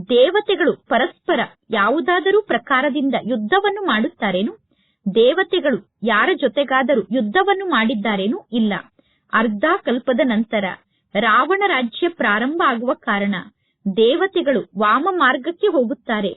ದೇವತೆಗಳು ಪರಸ್ಪರ ಯಾವುದಾದರೂ ಪ್ರಕಾರದಿಂದ ಯುದ್ಧವನ್ನು ಮಾಡುತ್ತಾರೇನು? ದೇವತೆಗಳು ಯಾರ ಜೊತೆಗಾದರೂ ಯುದ್ಧವನ್ನು ಮಾಡಿದ್ದಾರೇನು? ಇಲ್ಲ. ಅರ್ಧ ಕಲ್ಪದ ನಂತರ ರಾವಣ ರಾಜ್ಯ ಪ್ರಾರಂಭ ಆಗುವ ಕಾರಣ ದೇವತೆಗಳು ವಾಮ ಮಾರ್ಗಕ್ಕೆ ಹೋಗುತ್ತಾರೆ.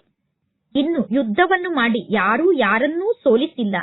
ಇನ್ನು ಯುದ್ಧವನ್ನು ಮಾಡಿ ಯಾರೂ ಯಾರನ್ನೂ ಸೋಲಿಸಿಲ್ಲ.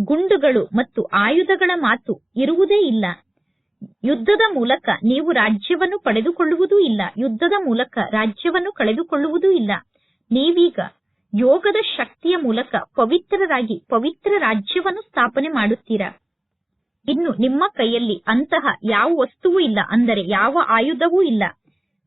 ಗುಂಡುಗಳು ಮತ್ತು ಆಯುಧಗಳ ಮಾತು ಇರುವುದೇ ಇಲ್ಲ. ಯುದ್ಧದ ಮೂಲಕ ನೀವು ರಾಜ್ಯವನ್ನು ಪಡೆದುಕೊಳ್ಳುವುದೂ ಇಲ್ಲ. ಯುದ್ಧದ ಮೂಲಕ ರಾಜ್ಯವನ್ನು ಕಳೆದುಕೊಳ್ಳುವುದೂ ಇಲ್ಲ. ನೀವೀಗ ಯೋಗದ ಶಕ್ತಿಯ ಮೂಲಕ ಪವಿತ್ರರಾಗಿ ಪವಿತ್ರ ರಾಜ್ಯವನ್ನು ಸ್ಥಾಪನೆ ಮಾಡುತ್ತೀರಾ? ಇನ್ನು ನಿಮ್ಮ ಕೈಯಲ್ಲಿ ಅಂತಹ ಯಾವ ವಸ್ತುವೂ ಇಲ್ಲ. ಅಂದರೆ ಯಾವ ಆಯುಧವೂ ಇಲ್ಲ.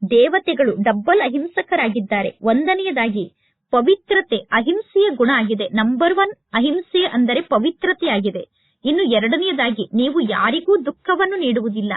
ದೇವತೆಗಳು ಡಬ್ಬಲ್ ಅಹಿಂಸಕರಾಗಿದ್ದಾರೆ. ಒಂದನೆಯದಾಗಿ, ಪವಿತ್ರತೆ ಅಹಿಂಸೆಯ ಗುಣ ಆಗಿದೆ. ನಂಬರ್ ಒನ್ ಅಹಿಂಸೆ ಅಂದರೆ ಪವಿತ್ರತೆ ಆಗಿದೆ. ಇನ್ನು ಎರಡನೆಯದಾಗಿ, ನೀವು ಯಾರಿಗೂ ದುಃಖವನ್ನು ನೀಡುವುದಿಲ್ಲ.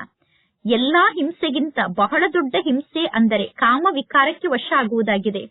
ಎಲ್ಲಾ ಹಿಂಸೆಗಿಂತ ಬಹಳ ದೊಡ್ಡ ಹಿಂಸೆ ಅಂದರೆ ಕಾಮ ವಿಕಾರಕ್ಕೆ ವಶ ಆಗುವುದಾಗಿದೆ.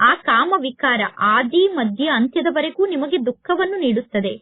ಆ ಕಾಮ ವಿಕಾರ ಆದಿ, ಮಧ್ಯ, ಅಂತ್ಯದವರೆಗೂ ನಿಮಗೆ ದುಃಖವನ್ನು ನೀಡುತ್ತದೆ.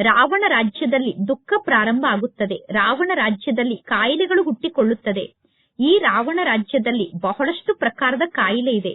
ರಾವಣ ರಾಜ್ಯದಲ್ಲಿ ದುಃಖ ಪ್ರಾರಂಭ ಆಗುತ್ತದೆ. ರಾವಣ ರಾಜ್ಯದಲ್ಲಿ ಕಾಯಿಲೆಗಳು ಹುಟ್ಟಿಕೊಳ್ಳುತ್ತದೆ. ಈ ರಾವಣ ರಾಜ್ಯದಲ್ಲಿ ಬಹಳಷ್ಟು ಪ್ರಕಾರದ ಕಾಯಿಲೆ ಇದೆ.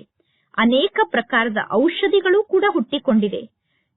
ಅನೇಕ ಪ್ರಕಾರದ ಔಷಧಿಗಳು ಕೂಡ ಹುಟ್ಟಿಕೊಂಡಿದೆ.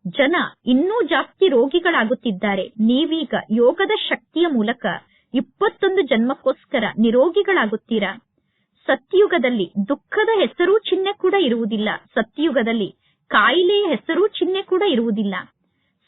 ಜನ ಇನ್ನೂ ಜಾಸ್ತಿ ರೋಗಿಗಳಾಗುತ್ತಿದ್ದಾರೆ. ನೀವೀಗ ಯೋಗದ ಶಕ್ತಿಯ ಮೂಲಕ ಇಪ್ಪತ್ತೊಂದು ಜನ್ಮಕ್ಕೋಸ್ಕರ ನಿರೋಗಿಗಳಾಗುತ್ತೀರಾ? ಸತ್ಯುಗದಲ್ಲಿ ದುಃಖದ ಹೆಸರು ಚಿಹ್ನೆ ಕೂಡ ಇರುವುದಿಲ್ಲ. ಸತ್ಯುಗದಲ್ಲಿ ಕಾಯಿಲೆಯ ಹೆಸರು ಚಿಹ್ನೆ ಕೂಡ ಇರುವುದಿಲ್ಲ.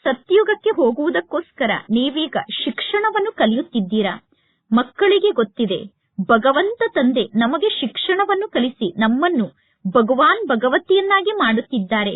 ಸತ್ಯುಗಕ್ಕೆ ಹೋಗುವುದಕ್ಕೋಸ್ಕರ ನೀವೀಗ ಶಿಕ್ಷಣವನ್ನು ಕಲಿಯುತ್ತಿದ್ದೀರಾ? ಮಕ್ಕಳಿಗೆ ಗೊತ್ತಿದೆ. ಭಗವಂತ ತಂದೆ ನಮಗೆ ಶಿಕ್ಷಣವನ್ನು ಕಲಿಸಿ ನಮ್ಮನ್ನು ಭಗವಾನ್ ಭಗವತಿಯನ್ನಾಗಿ ಮಾಡುತ್ತಿದ್ದಾರೆ.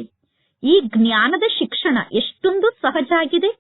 ಈ ಜ್ಞಾನದ ಶಿಕ್ಷಣ ಎಷ್ಟೊಂದು ಸಹಜ ಆಗಿದೆ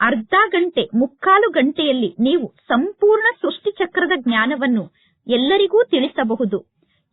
ಅರ್ಧ ಗಂಟೆ, ಮುಕ್ಕಾಲು ಗಂಟೆಯಲ್ಲಿ ನೀವು ಸಂಪೂರ್ಣ ಸೃಷ್ಟಿ ಚಕ್ರದ ಜ್ಞಾನವನ್ನು ಎಲ್ಲರಿಗೂ ತಿಳಿಸಬಹುದು.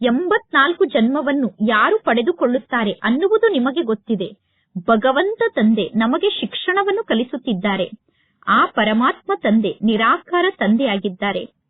ಎಂಬತ್ನಾಲ್ಕು ಜನ್ಮವನ್ನು ಯಾರು ಪಡೆದುಕೊಳ್ಳುತ್ತಾರೆ ಅನ್ನುವುದು ನಿಮಗೆ ಗೊತ್ತಿದೆ. ಭಗವಂತ ತಂದೆ ನಮಗೆ ಶಿಕ್ಷಣವನ್ನು ಕಲಿಸುತ್ತಿದ್ದಾರೆ. ಆ ಪರಮಾತ್ಮ ತಂದೆ ನಿರಾಕಾರ ತಂದೆಯಾಗಿದ್ದಾರೆ.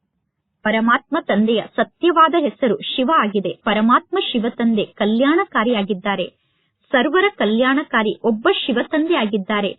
ಪರಮಾತ್ಮ ತಂದೆಯ ಸತ್ಯವಾದ ಹೆಸರು ಶಿವ ಆಗಿದೆ. ಪರಮಾತ್ಮ ಶಿವ ತಂದೆ ಕಲ್ಯಾಣಕಾರಿಯಾಗಿದ್ದಾರೆ. ಸರ್ವರ ಕಲ್ಯಾಣಕಾರಿ ಒಬ್ಬ ಶಿವ ತಂದೆ ಆಗಿದ್ದಾರೆ.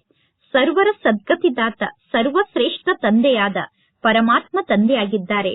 ಸರ್ವರ ಸದ್ಗತಿದಾತ, ಸರ್ವಶ್ರೇಷ್ಠ ತಂದೆಯಾದ ಪರಮಾತ್ಮ ತಂದೆಯಾಗಿದ್ದಾರೆ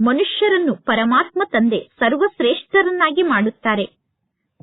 ಮನುಷ್ಯರನ್ನು ಪರಮಾತ್ಮ ತಂದೆ ಸರ್ವಶ್ರೇಷ್ಠರನ್ನಾಗಿ ಮಾಡುತ್ತಾರೆ.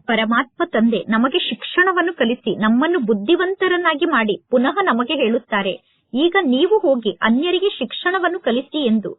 ಪರಮಾತ್ಮ ತಂದೆ ನಮಗೆ ಶಿಕ್ಷಣವನ್ನು ಕಲಿಸಿ ನಮ್ಮನ್ನು ಬುದ್ಧಿವಂತರನ್ನಾಗಿ ಮಾಡಿ ಪುನಃ ನಮಗೆ ಹೇಳುತ್ತಾರೆ. ಈಗ ನೀವು ಹೋಗಿ ಅನ್ಯರಿಗೆ ಶಿಕ್ಷಣವನ್ನು ಕಲಿಸಿ ಎಂದು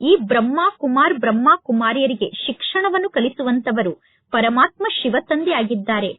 ಈ ಬ್ರಹ್ಮ ಕುಮಾರ್ ಬ್ರಹ್ಮ ಕುಮಾರಿಯರಿಗೆ ಶಿಕ್ಷಣವನ್ನು ಕಲಿಸುವಂತವರು ಪರಮಾತ್ಮ ಶಿವ ತಂದೆ ಆಗಿದ್ದಾರೆ.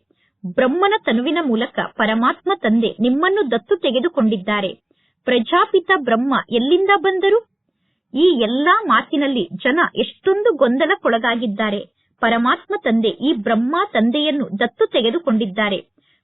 ಬ್ರಹ್ಮನ ತನುವಿನ ಮೂಲಕ ಪರಮಾತ್ಮ ತಂದೆ ನಿಮ್ಮನ್ನು ದತ್ತು ತೆಗೆದುಕೊಂಡಿದ್ದಾರೆ. ಪ್ರಜಾಪಿತ ಬ್ರಹ್ಮ ಎಲ್ಲಿಂದ ಬಂದರು? ಈ ಎಲ್ಲಾ ಮಾತಿನಲ್ಲಿ ಜನ ಎಷ್ಟೊಂದು ಗೊಂದಲಕ್ಕೊಳಗಾಗಿದ್ದಾರೆ. ಪರಮಾತ್ಮ ತಂದೆ ಈ ಬ್ರಹ್ಮ ತಂದೆಯನ್ನು ದತ್ತು ತೆಗೆದುಕೊಂಡಿದ್ದಾರೆ.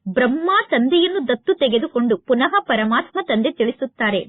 ಬ್ರಹ್ಮ ತಂದೆಯನ್ನು ದತ್ತು ತೆಗೆದುಕೊಂಡು ಪುನಃ ಪರಮಾತ್ಮ ತಂದೆ ತಿಳಿಸುತ್ತಾರೆ.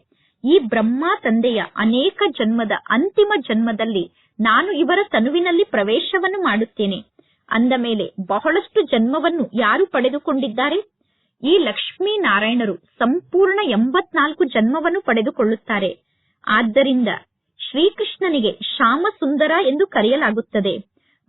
ಈ ಬ್ರಹ್ಮ ತಂದೆಯ ಅನೇಕ ಜನ್ಮದ ಅಂತಿಮ ಜನ್ಮದಲ್ಲಿ ನಾನು ಇವರ ತನುವಿನಲ್ಲಿ ಪ್ರವೇಶವನ್ನು ಮಾಡುತ್ತೇನೆ. ಅಂದ ಮೇಲೆ ಬಹಳಷ್ಟು ಜನ್ಮವನ್ನು ಯಾರು ಪಡೆದುಕೊಂಡಿದ್ದಾರೆ? ಈ ಲಕ್ಷ್ಮೀ ನಾರಾಯಣರು ಸಂಪೂರ್ಣ ಎಂಬತ್ನಾಲ್ಕು ಜನ್ಮವನ್ನು ಪಡೆದುಕೊಳ್ಳುತ್ತಾರೆ. ಆದ್ದರಿಂದ ಶ್ರೀಕೃಷ್ಣನಿಗೆ ಶ್ಯಾಮ ಸುಂದರ ಎಂದು ಕರೆಯಲಾಗುತ್ತದೆ.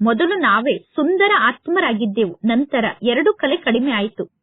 ಮೊದಲು ನಾವೇ ಸುಂದರ ಆತ್ಮರಾಗಿದ್ದೆವು, ನಂತರ ಎರಡು ಕಲೆ ಕಡಿಮೆ ಆಯಿತು.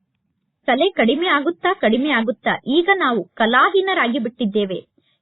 ಕಲೆ ಕಡಿಮೆ ಆಗುತ್ತಾ ಕಡಿಮೆ ಆಗುತ್ತಾ ಈಗ ನಾವು ಕಲಾಹೀನರಾಗಿ ಬಿಟ್ಟಿದ್ದೇವೆ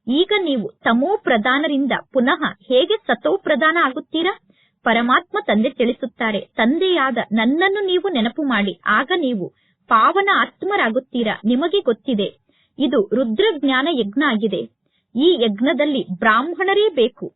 ಈಗ ನೀವು ತಮೋ ಪ್ರಧಾನರಿಂದ ಪುನಃ ಹೇಗೆ ಸತೋ ಪ್ರಧಾನ ಆಗುತ್ತೀರಾ? ಪರಮಾತ್ಮ ತಂದೆ ತಿಳಿಸುತ್ತಾರೆ, ತಂದೆಯಾದ ನನ್ನನ್ನು ನೀವು ನೆನಪು ಮಾಡಿ, ಆಗ ನೀವು ಪಾವನ ಆತ್ಮರಾಗುತ್ತೀರಾ ನಿಮಗೆ ಗೊತ್ತಿದೆ. ಇದು ರುದ್ರ ಜ್ಞಾನ ಯಜ್ಞ ಆಗಿದೆ. ಈ ಯಜ್ಞದಲ್ಲಿ ಬ್ರಾಹ್ಮಣರೇ ಬೇಕು.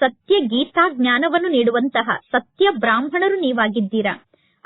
ಸತ್ಯ ಗೀತಾ ಜ್ಞಾನವನ್ನು ನೀಡುವಂತಹ ಸತ್ಯ ಬ್ರಾಹ್ಮಣರು ನೀವಾಗಿದ್ದೀರಾ?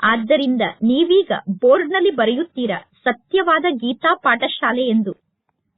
ಆದ್ದರಿಂದ ನೀವೀಗ ಬೋರ್ಡ್ನಲ್ಲಿ ಬರೆಯುತ್ತೀರಾ ಸತ್ಯವಾದ ಗೀತಾ ಪಾಠಶಾಲೆ ಎಂದು?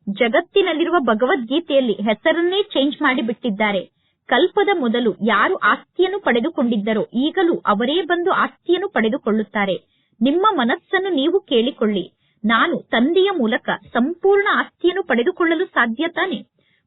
ಜಗತ್ತಿನಲ್ಲಿರುವ ಭಗವದ್ಗೀತೆಯಲ್ಲಿ ಹೆಸರನ್ನೇ ಚೇಂಜ್ ಮಾಡಿಬಿಟ್ಟಿದ್ದಾರೆ. ಕಲ್ಪದ ಮೊದಲು ಯಾರು ಆಸ್ತಿಯನ್ನು ಪಡೆದುಕೊಂಡಿದ್ದರೋ ಈಗಲೂ ಅವರೇ ಬಂದು ಆಸ್ತಿಯನ್ನು ಪಡೆದುಕೊಳ್ಳುತ್ತಾರೆ. ನಿಮ್ಮ ಮನಸ್ಸನ್ನು ನೀವು ಕೇಳಿಕೊಳ್ಳಿ. ನಾನು ತಂದೆಯ ಮೂಲಕ ಸಂಪೂರ್ಣ ಆಸ್ತಿಯನ್ನು ಪಡೆದುಕೊಳ್ಳಲು ಸಾಧ್ಯ ತಾನೆ?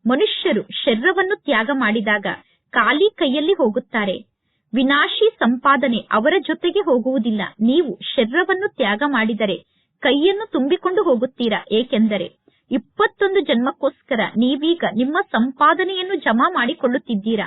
ಮನುಷ್ಯರು ಶರೀರವನ್ನು ತ್ಯಾಗ ಮಾಡಿದಾಗ ಖಾಲಿ ಕೈಯಲ್ಲಿ ಹೋಗುತ್ತಾರೆ. ವಿನಾಶಿ ಸಂಪಾದನೆ ಅವರ ಜೊತೆಗೆ ಹೋಗುವುದಿಲ್ಲ. ನೀವು ಶರೀರವನ್ನು ತ್ಯಾಗ ಮಾಡಿದರೆ ಕೈಯನ್ನು ತುಂಬಿಕೊಂಡು ಹೋಗುತ್ತೀರಾ? ಏಕೆಂದರೆ ಇಪ್ಪತ್ತೊಂದು ಜನ್ಮಕ್ಕೋಸ್ಕರ ನೀವೀಗ ನಿಮ್ಮ ಸಂಪಾದನೆಯನ್ನು ಜಮಾ ಮಾಡಿಕೊಳ್ಳುತ್ತಿದ್ದೀರಾ?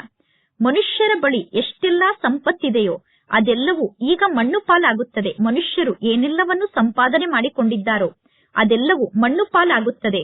ಮನುಷ್ಯರ ಬಳಿ ಎಷ್ಟೆಲ್ಲಾ ಸಂಪತ್ತಿದೆಯೋ ಅದೆಲ್ಲವೂ ಈಗ ಮಣ್ಣು ಪಾಲಾಗುತ್ತದೆ. ಮನುಷ್ಯರು ಏನೆಲ್ಲವನ್ನು ಸಂಪಾದನೆ ಮಾಡಿಕೊಂಡಿದ್ದಾರೋ ಅದೆಲ್ಲವೂ ಮಣ್ಣು ಪಾಲಾಗುತ್ತದೆ.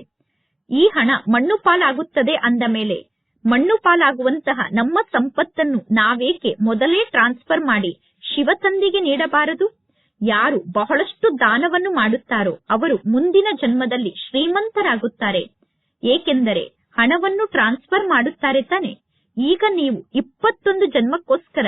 ಈ ಹಣ ಮಣ್ಣು ಪಾಲಾಗುತ್ತದೆ ಅಂದ ಮೇಲೆ ಮಣ್ಣು ಪಾಲಾಗುವಂತಹ ನಮ್ಮ ಸಂಪತ್ತನ್ನು ನಾವೇಕೆ ಮೊದಲೇ ಟ್ರಾನ್ಸ್ಫರ್ ಮಾಡಿ ಶಿವತಂದಿಗೆ ನೀಡಬಾರದು? ಯಾರು ಬಹಳಷ್ಟು ದಾನವನ್ನು ಮಾಡುತ್ತಾರೋ ಅವರು ಮುಂದಿನ ಜನ್ಮದಲ್ಲಿ ಶ್ರೀಮಂತರಾಗುತ್ತಾರೆ. ಏಕೆಂದರೆ ಹಣವನ್ನು ಟ್ರಾನ್ಸ್ಫರ್ ಮಾಡುತ್ತಾರೆ ತಾನೆ. ಈಗ ನೀವು ಇಪ್ಪತ್ತೊಂದು ಜನ್ಮಕ್ಕೋಸ್ಕರ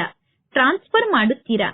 ಟ್ರಾನ್ಸ್ಫರ್ ಮಾಡುತ್ತೀರಾ?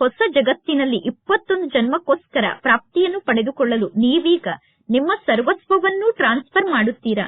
ಹೊಸ ಜಗತ್ತಿನಲ್ಲಿ ಇಪ್ಪತ್ತೊಂದು ಜನ್ಮಕ್ಕೋಸ್ಕರ ಪ್ರಾಪ್ತಿಯನ್ನು ಪಡೆದುಕೊಳ್ಳಲು ನೀವೀಗ ನಿಮ್ಮ ಸರ್ವಸ್ವವನ್ನೂ ಟ್ರಾನ್ಸ್ಫರ್ ಮಾಡುತ್ತೀರಾ?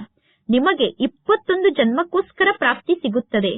ನಿಮಗೆ ಇಪ್ಪತ್ತೊಂದು ಜನ್ಮಕ್ಕೋಸ್ಕರ ಪ್ರಾಪ್ತಿ ಸಿಗುತ್ತದೆ.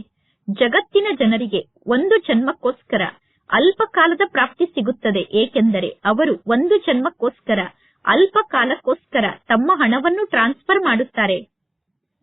ಜಗತ್ತಿನ ಜನರಿಗೆ ಒಂದು ಜನ್ಮಕ್ಕೋಸ್ಕರ ಅಲ್ಪ ಕಾಲದ ಪ್ರಾಪ್ತಿ ಸಿಗುತ್ತದೆ. ಏಕೆಂದರೆ ಅವರು ಒಂದು ಜನ್ಮಕ್ಕೋಸ್ಕರ ಅಲ್ಪ ಕಾಲಕ್ಕೋಸ್ಕರ ತಮ್ಮ ಹಣವನ್ನು ಟ್ರಾನ್ಸ್ಫರ್ ಮಾಡುತ್ತಾರೆ.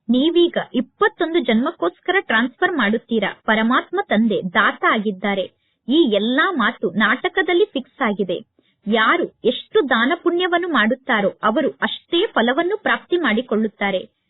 ನೀವೀಗ ಇಪ್ಪತ್ತೊಂದು ಜನ್ಮಕ್ಕೋಸ್ಕರ ಟ್ರಾನ್ಸ್ಫರ್ ಮಾಡುತ್ತೀರಾ? ಪರಮಾತ್ಮ ತಂದೆ, ದಾತ ಆಗಿದ್ದಾರೆ. ಈ ಎಲ್ಲಾ ಮಾತು ನಾಟಕದಲ್ಲಿ ಫಿಕ್ಸ್ ಆಗಿದೆ. ಯಾರು ಎಷ್ಟು ದಾನ ಪುಣ್ಯವನ್ನು ಮಾಡುತ್ತಾರೋ ಅವರು ಅಷ್ಟೇ ಫಲವನ್ನು ಪ್ರಾಪ್ತಿ ಮಾಡಿಕೊಳ್ಳುತ್ತಾರೆ.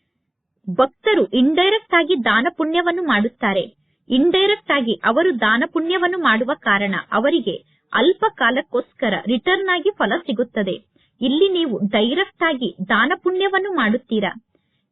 ಭಕ್ತರು ಇಂಡೈರೆಕ್ಟ್ ಆಗಿ ದಾನ ಪುಣ್ಯವನ್ನು ಮಾಡುತ್ತಾರೆ ಇಂಡೈರೆಕ್ಟ್ ಆಗಿ ಅವರು ದಾನ ಪುಣ್ಯವನ್ನು ಮಾಡುವ ಕಾರಣ ಅವರಿಗೆ ಅಲ್ಪ ಕಾಲಕ್ಕೋಸ್ಕರ ರಿಟರ್ನ್ ಆಗಿ ಫಲ ಸಿಗುತ್ತದೆ. ಇಲ್ಲಿ ನೀವು ಡೈರೆಕ್ಟ್ ಆಗಿ ದಾನ ಪುಣ್ಯವನ್ನು ಮಾಡುತ್ತೀರಾ?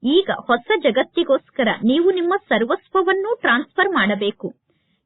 ಈಗ ಹೊಸ ಜಗತ್ತಿಗೋಸ್ಕರ ನೀವು ನಿಮ್ಮ ಸರ್ವಸ್ವವನ್ನೂ ಟ್ರಾನ್ಸ್ಫರ್ ಮಾಡಬೇಕು.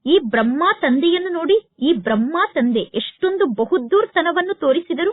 ಈ ಬ್ರಹ್ಮ ತಂದೆಯನ್ನು ನೋಡಿ, ಈ ಬ್ರಹ್ಮ ತಂದೆ ಎಷ್ಟೊಂದು ಬಹುದೂರ್ತನವನ್ನು ತೋರಿಸಿದರು.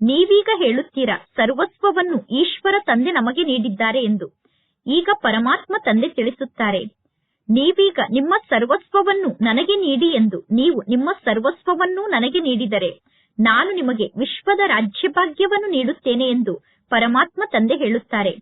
ನೀವೀಗ ಹೇಳುತ್ತೀರಾ, ಸರ್ವಸ್ವವನ್ನು ಈಶ್ವರ ತಂದೆ ನಮಗೆ ನೀಡಿದ್ದಾರೆ ಎಂದು. ಈಗ ಪರಮಾತ್ಮ ತಂದೆ ತಿಳಿಸುತ್ತಾರೆ. ನೀವೀಗ ನಿಮ್ಮ ಸರ್ವಸ್ವವನ್ನು ನನಗೆ ನೀಡಿ ಎಂದು ನೀವು ನಿಮ್ಮ ಸರ್ವಸ್ವವನ್ನೂ ನನಗೆ ನೀಡಿದರೆ ನಾನು ನಿಮಗೆ ವಿಶ್ವದ ರಾಜ್ಯಭಾಗ್ಯವನ್ನು ನೀಡುತ್ತೇನೆ ಎಂದು ಪರಮಾತ್ಮ ತಂದೆ ಹೇಳುತ್ತಾರೆ.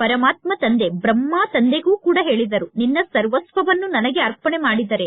ಪರಮಾತ್ಮ ತಂದೆ ಬ್ರಹ್ಮ ತಂದೆಗೂ ಕೂಡ ಹೇಳಿದರು, ನಿನ್ನ ಸರ್ವಸ್ವವನ್ನು ನನಗೆ ಅರ್ಪಣೆ ಮಾಡಿದರೆ.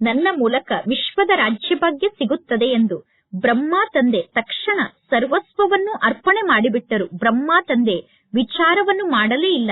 ನನ್ನ ಮೂಲಕ ವಿಶ್ವದ ರಾಜ್ಯಭಾಗ್ಯ ಸಿಗುತ್ತದೆ ಎಂದು ಬ್ರಹ್ಮ ತಂದೆ ತಕ್ಷಣ ಸರ್ವಸ್ವವನ್ನು ಅರ್ಪಣೆ ಮಾಡಿಬಿಟ್ಟರು. ಬ್ರಹ್ಮ ತಂದೆ ವಿಚಾರವನ್ನು ಮಾಡಲೇ ಇಲ್ಲ.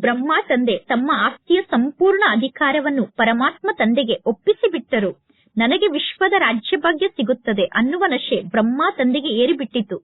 ಬ್ರಹ್ಮ ತಂದೆ ತಮ್ಮ ಆಸ್ತಿಯ ಸಂಪೂರ್ಣ ಅಧಿಕಾರವನ್ನು ಪರಮಾತ್ಮ ತಂದೆಗೆ ಒಪ್ಪಿಸಿಬಿಟ್ಟರು. ನನಗೆ ವಿಶ್ವದ ರಾಜ್ಯಭಾಗ್ಯ ಸಿಗುತ್ತದೆ ಅನ್ನುವ ನಶೆ ಬ್ರಹ್ಮ ತಂದೆಗೆ ಏರಿಬಿಟ್ಟಿತು.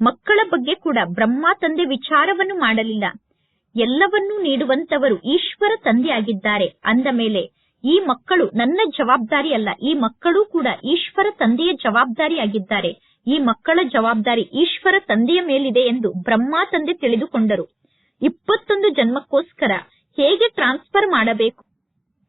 ಮಕ್ಕಳ ಬಗ್ಗೆ ಕೂಡ ಬ್ರಹ್ಮ ತಂದೆ ವಿಚಾರವನ್ನು ಮಾಡಲಿಲ್ಲ. ಎಲ್ಲವನ್ನೂ ನೀಡುವಂತವರು ಈಶ್ವರ ತಂದೆಯಾಗಿದ್ದಾರೆ. ಅಂದ ಮೇಲೆ, ಈ ಮಕ್ಕಳು ನನ್ನ ಜವಾಬ್ದಾರಿ ಅಲ್ಲ ಈ ಮಕ್ಕಳು ಕೂಡ ಈಶ್ವರ ತಂದೆಯ ಜವಾಬ್ದಾರಿಯಾಗಿದ್ದಾರೆ. ಈ ಮಕ್ಕಳ ಜವಾಬ್ದಾರಿ ಈಶ್ವರ ತಂದೆಯ ಮೇಲಿದೆ ಎಂದು ಬ್ರಹ್ಮ ತಂದೆ ತಿಳಿದುಕೊಂಡರು. ಇಪ್ಪತ್ತೊಂದು ಜನ್ಮಕ್ಕೋಸ್ಕರ ಹೇಗೆ ಟ್ರಾನ್ಸ್ಫರ್ ಮಾಡಬೇಕು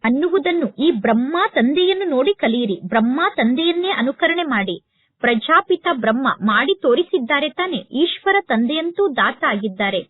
ಅನ್ನುವುದನ್ನು ಈ ಬ್ರಹ್ಮ ತಂದೆಯನ್ನು ನೋಡಿ ಕಲಿಯಿರಿ. ಬ್ರಹ್ಮ ತಂದೆಯನ್ನೇ ಅನುಕರಣೆ ಮಾಡಿ, ಪ್ರಜಾಪಿತ ಬ್ರಹ್ಮ ಮಾಡಿ ತೋರಿಸಿದ್ದಾರೆ ತಾನೆ, ಈಶ್ವರ ತಂದೆಯಂತೂ ದಾತ ಆಗಿದ್ದಾರೆ.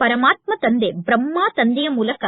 ಪರಮಾತ್ಮ ತಂದೆ, ಬ್ರಹ್ಮ ತಂದೆಯ ಮೂಲಕ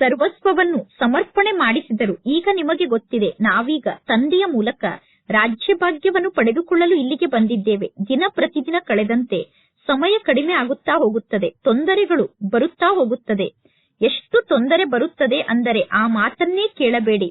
ಸರ್ವಸ್ವವನ್ನು ಸಮರ್ಪಣೆ ಮಾಡಿಸಿದರು. ಈಗ ನಿಮಗೆ ಗೊತ್ತಿದೆ, ನಾವೀಗ ತಂದೆಯ ಮೂಲಕ ರಾಜ್ಯಭಾಗ್ಯವನ್ನು ಪಡೆದುಕೊಳ್ಳಲು ಇಲ್ಲಿಗೆ ಬಂದಿದ್ದೇವೆ. ದಿನ ಪ್ರತಿದಿನ ಕಳೆದಂತೆ ಸಮಯ ಕಡಿಮೆ ಆಗುತ್ತಾ ಹೋಗುತ್ತದೆ, ತೊಂದರೆಗಳು ಬರುತ್ತಾ ಹೋಗುತ್ತದೆ. ಎಷ್ಟು ತೊಂದರೆ ಬರುತ್ತದೆ ಅಂದರೆ ಆ ಮಾತನ್ನೇ ಕೇಳಬೇಡಿ.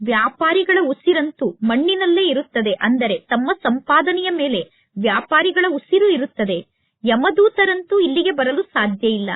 ವ್ಯಾಪಾರಿಗಳ ಉಸಿರಂತೂ ಮಣ್ಣಿನಲ್ಲೇ ಇರುತ್ತದೆ ಅಂದರೆ ತಮ್ಮ ಸಂಪಾದನೆಯ ಮೇಲೆ ವ್ಯಾಪಾರಿಗಳ ಉಸಿರು ಇರುತ್ತದೆ. ಯಮದೂತರಂತೂ ಇಲ್ಲಿಗೆ ಬರಲು ಸಾಧ್ಯ ಇಲ್ಲ.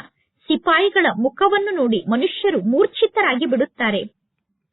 ಸಿಪಾಯಿಗಳ ಮುಖವನ್ನು ನೋಡಿ ಮನುಷ್ಯರು ಮೂರ್ಛಿತರಾಗಿ ಬಿಡುತ್ತಾರೆ.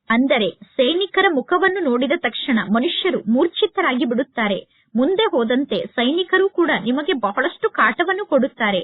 ಅಂದರೆ ಸೈನಿಕರ ಮುಖವನ್ನು ನೋಡಿದ ತಕ್ಷಣ ಮನುಷ್ಯರು ಮೂರ್ಛಿತರಾಗಿ ಬಿಡುತ್ತಾರೆ. ಮುಂದೆ ಹೋದಂತೆ ಸೈನಿಕರು ಕೂಡ ನಿಮಗೆ ಬಹಳಷ್ಟು ಕಾಟವನ್ನು ಕೊಡುತ್ತಾರೆ.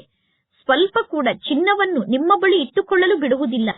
ಸ್ವಲ್ಪ ಕೂಡ ಚಿನ್ನವನ್ನು ನಿಮ್ಮ ಬಳಿ ಇಟ್ಟುಕೊಳ್ಳಲು ಬಿಡುವುದಿಲ್ಲ.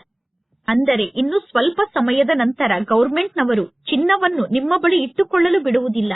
ಅಂದರೆ ಇನ್ನು ಸ್ವಲ್ಪ ಸಮಯದ ನಂತರ ಗೌರ್ಮೆಂಟ್ನವರು ಚಿನ್ನವನ್ನು ನಿಮ್ಮ ಬಳಿ ಇಟ್ಟುಕೊಳ್ಳಲು ಬಿಡುವುದಿಲ್ಲ.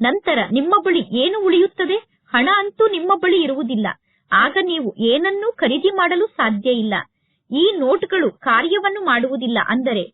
ನಂತರ ನಿಮ್ಮ ಬಳಿ ಏನು ಉಳಿಯುತ್ತದೆ? ಹಣ ಅಂತೂ ನಿಮ್ಮ ಬಳಿ ಇರುವುದಿಲ್ಲ. ಆಗ ನೀವು ಏನನ್ನೂ ಖರೀದಿ ಮಾಡಲು ಸಾಧ್ಯ ಇಲ್ಲ. ಈ ನೋಟ್ಗಳು ಕಾರ್ಯವನ್ನು ಮಾಡುವುದಿಲ್ಲ. ಅಂದರೆ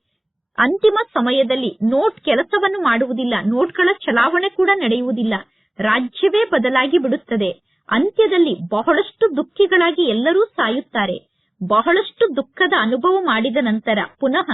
ಅಂತಿಮ ಸಮಯದಲ್ಲಿ ನೋಟ್ ಕೆಲಸವನ್ನು ಮಾಡುವುದಿಲ್ಲ. ನೋಟ್ಗಳ ಚಲಾವಣೆ ಕೂಡ ನಡೆಯುವುದಿಲ್ಲ. ರಾಜ್ಯವೇ ಬದಲಾಗಿ ಬಿಡುತ್ತದೆ. ಅಂತ್ಯದಲ್ಲಿ ಬಹಳಷ್ಟು ದುಃಖಿಗಳಾಗಿ ಎಲ್ಲರೂ ಸಾಯುತ್ತಾರೆ. ಬಹಳಷ್ಟು ದುಃಖದ ಅನುಭವ ಮಾಡಿದ ನಂತರ ಪುನಃ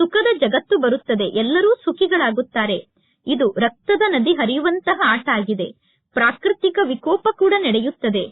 ಸುಖದ ಜಗತ್ತು ಬರುತ್ತದೆ. ಎಲ್ಲರೂ ಸುಖಿಗಳಾಗುತ್ತಾರೆ. ಇದು ರಕ್ತದ ನದಿ ಹರಿಯುವಂತಹ ಆಟ ಆಗಿದೆ. ಪ್ರಾಕೃತಿಕ ವಿಕೋಪ ಕೂಡ ನಡೆಯುತ್ತದೆ.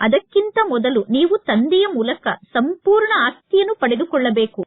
ಅದಕ್ಕಿಂತ ಮೊದಲು ನೀವು ತಂದೆಯ ಮೂಲಕ ಸಂಪೂರ್ಣ ಆಸ್ತಿಯನ್ನು ಪಡೆದುಕೊಳ್ಳಬೇಕು.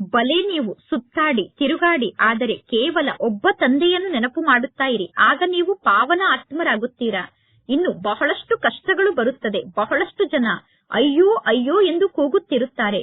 ಬಲೆ ನೀವು ಸುತ್ತಾಡಿ, ತಿರುಗಾಡಿ, ಆದರೆ ಕೇವಲ ಒಬ್ಬ ತಂದೆಯನ್ನು ನೆನಪು ಮಾಡುತ್ತಾ ಇರಿ ಆಗ ನೀವು ಪಾವನ ಆತ್ಮರಾಗುತ್ತೀರಾ? ಇನ್ನು ಬಹಳಷ್ಟು ಕಷ್ಟಗಳು ಬರುತ್ತದೆ. ಬಹಳಷ್ಟು ಜನ ಅಯ್ಯೋ ಅಯ್ಯೋ ಎಂದು ಕೂಗುತ್ತಿರುತ್ತಾರೆ.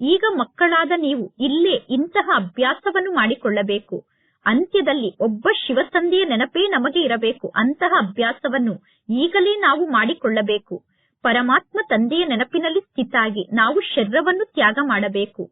ಈಗ ಮಕ್ಕಳಾದ ನೀವು ಇಲ್ಲೇ ಇಂತಹ ಅಭ್ಯಾಸವನ್ನು ಮಾಡಿಕೊಳ್ಳಬೇಕು. ಅಂತ್ಯದಲ್ಲಿ ಒಬ್ಬ ಶಿವತಂದೆಯ ನೆನಪೇ ನಮಗೆ ಇರಬೇಕು. ಅಂತಹ ಅಭ್ಯಾಸವನ್ನು ಈಗಲೇ ನಾವು ಮಾಡಿಕೊಳ್ಳಬೇಕು. ಪರಮಾತ್ಮ ತಂದೆಯ ನೆನಪಿನಲ್ಲಿ ಸ್ಥಿತಾಗಿ ನಾವು ಶರೀರವನ್ನು ತ್ಯಾಗ ಮಾಡಬೇಕು.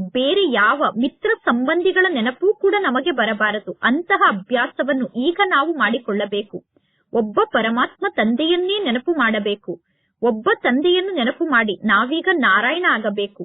ಬೇರೆ ಯಾವ ಮಿತ್ರ ಸಂಬಂಧಿಗಳ ನೆನಪೂ ಕೂಡ ನಮಗೆ ಬರಬಾರದು. ಅಂತಹ ಅಭ್ಯಾಸವನ್ನು ಈಗ ನಾವು ಮಾಡಿಕೊಳ್ಳಬೇಕು. ಒಬ್ಬ ಪರಮಾತ್ಮ ತಂದೆಯನ್ನೇ ನೆನಪು ಮಾಡಬೇಕು. ಒಬ್ಬ ತಂದೆಯನ್ನು ನೆನಪು ಮಾಡಿ ನಾವೀಗ ನಾರಾಯಣ ಆಗಬೇಕು.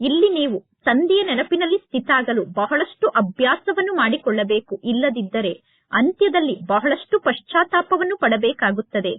ಇಲ್ಲಿ ನೀವು ತಂದೆಯ ನೆನಪಿನಲ್ಲಿ ಸ್ಥಿತಾಗಲು ಬಹಳಷ್ಟು ಅಭ್ಯಾಸವನ್ನು ಮಾಡಿಕೊಳ್ಳಬೇಕು. ಇಲ್ಲದಿದ್ದರೆ ಅಂತ್ಯದಲ್ಲಿ ಬಹಳಷ್ಟು ಪಶ್ಚಾತ್ತಾಪವನ್ನು ಪಡಬೇಕಾಗುತ್ತದೆ.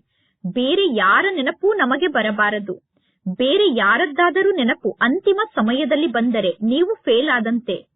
ಬೇರೆ ಯಾರ ನೆನಪೂ ನಮಗೆ ಬರಬಾರದು. ಬೇರೆ ಯಾರದ್ದಾದರೂ ನೆನಪು ಅಂತಿಮ ಸಮಯದಲ್ಲಿ ಬಂದರೆ ನೀವು ಫೇಲ್ ಆದಂತೆ.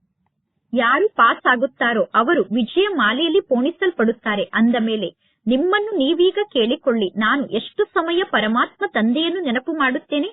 ಯಾರು ಪಾಸ್ ಆಗುತ್ತಾರೋ ಅವರು ವಿಜಯ ಮಾಲೆಯಲ್ಲಿ ಪೋಣಿಸಲ್ಪಡುತ್ತಾರೆ. ಅಂದ ಮೇಲೆ, ನಿಮ್ಮನ್ನು ನೀವೀಗ ಕೇಳಿಕೊಳ್ಳಿ. ನಾನು ಎಷ್ಟು ಸಮಯ ಪರಮಾತ್ಮ ತಂದೆಯನ್ನು ನೆನಪು ಮಾಡುತ್ತೇನೆ?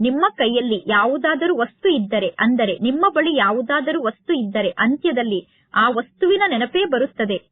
ನಿಮ್ಮ ಕೈಯಲ್ಲಿ ಯಾವುದಾದರೂ ವಸ್ತು ಇದ್ದರೆ, ಅಂದರೆ ನಿಮ್ಮ ಬಳಿ ಯಾವುದಾದರೂ ವಸ್ತು ಇದ್ದರೆ ಅಂತ್ಯದಲ್ಲಿ ಆ ವಸ್ತುವಿನ ನೆನಪೇ ಬರುತ್ತದೆ.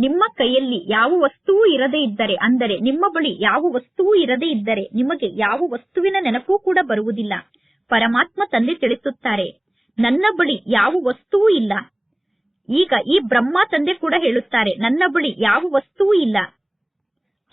ನಿಮ್ಮ ಕೈಯಲ್ಲಿ ಯಾವ ವಸ್ತುವೂ ಇರದೇ ಇದ್ದರೆ, ಅಂದರೆ ನಿಮ್ಮ ಬಳಿ ಯಾವ ವಸ್ತುವೂ ಇರದೇ ಇದ್ದರೆ ನಿಮಗೆ ಯಾವ ವಸ್ತುವಿನ ನೆನಪೂ ಕೂಡ ಬರುವುದಿಲ್ಲ. ಪರಮಾತ್ಮ ತಂದೆ ತಿಳಿಸುತ್ತಾರೆ, ನನ್ನ ಬಳಿ ಯಾವ ವಸ್ತುವೂ ಇಲ್ಲ. ಈಗ ಈ ಬ್ರಹ್ಮ ತಂದೆ ಕೂಡ ಹೇಳುತ್ತಾರೆ, ನನ್ನ ಬಳಿ ಯಾವ ವಸ್ತುವೂ ಇಲ್ಲ.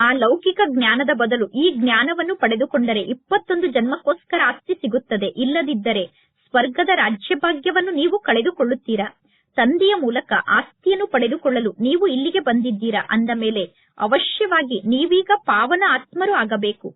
ಆ ಲೌಕಿಕ ಜ್ಞಾನದ ಬದಲು ಈ ಜ್ಞಾನವನ್ನು ಪಡೆದುಕೊಂಡರೆ ಇಪ್ಪತ್ತೊಂದು ಜನ್ಮಕ್ಕೋಸ್ಕರ ಆಸ್ತಿ ಸಿಗುತ್ತದೆ. ಇಲ್ಲದಿದ್ದರೆ, ಸ್ವರ್ಗದ ರಾಜ್ಯಭಾಗ್ಯವನ್ನು ನೀವು ಕಳೆದುಕೊಳ್ಳುತ್ತೀರಾ? ತಂದೆಯ ಮೂಲಕ ಆಸ್ತಿಯನ್ನು ಪಡೆದುಕೊಳ್ಳಲು ನೀವು ಇಲ್ಲಿಗೆ ಬಂದಿದ್ದೀರಾ ಅಂದ ಮೇಲೆ ಅವಶ್ಯವಾಗಿ ನೀವೀಗ ಪಾವನ ಆತ್ಮರು ಆಗಬೇಕು.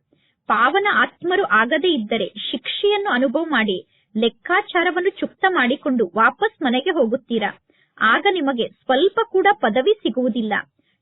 ಪಾವನ ಆತ್ಮರು ಆಗದೇ ಇದ್ದರೆ ಶಿಕ್ಷೆಯನ್ನು ಅನುಭವ ಮಾಡಿ, ಲೆಕ್ಕಾಚಾರವನ್ನು ಚುಕ್ತ ಮಾಡಿಕೊಂಡು ವಾಪಸ್ ಮನೆಗೆ ಹೋಗುತ್ತೀರಾ? ಆಗ ನಿಮಗೆ ಸ್ವಲ್ಪ ಕೂಡ ಪದವಿ ಸಿಗುವುದಿಲ್ಲ.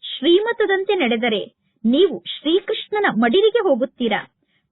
ಶ್ರೀಮತದಂತೆ ನಡೆದರೆ ನೀವು ಶ್ರೀಕೃಷ್ಣನ ಮಡಿಲಿಗೆ ಹೋಗುತ್ತೀರಾ?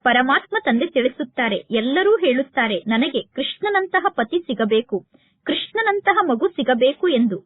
ಪರಮಾತ್ಮ ತಂದೆ ತಿಳಿಸುತ್ತಾರೆ, ಎಲ್ಲರೂ ಹೇಳುತ್ತಾರೆ, ನನಗೆ ಕೃಷ್ಣನಂತಹ ಪತಿ ಸಿಗಬೇಕು, ಕೃಷ್ಣನಂತಹ ಮಗು ಸಿಗಬೇಕು ಎಂದು.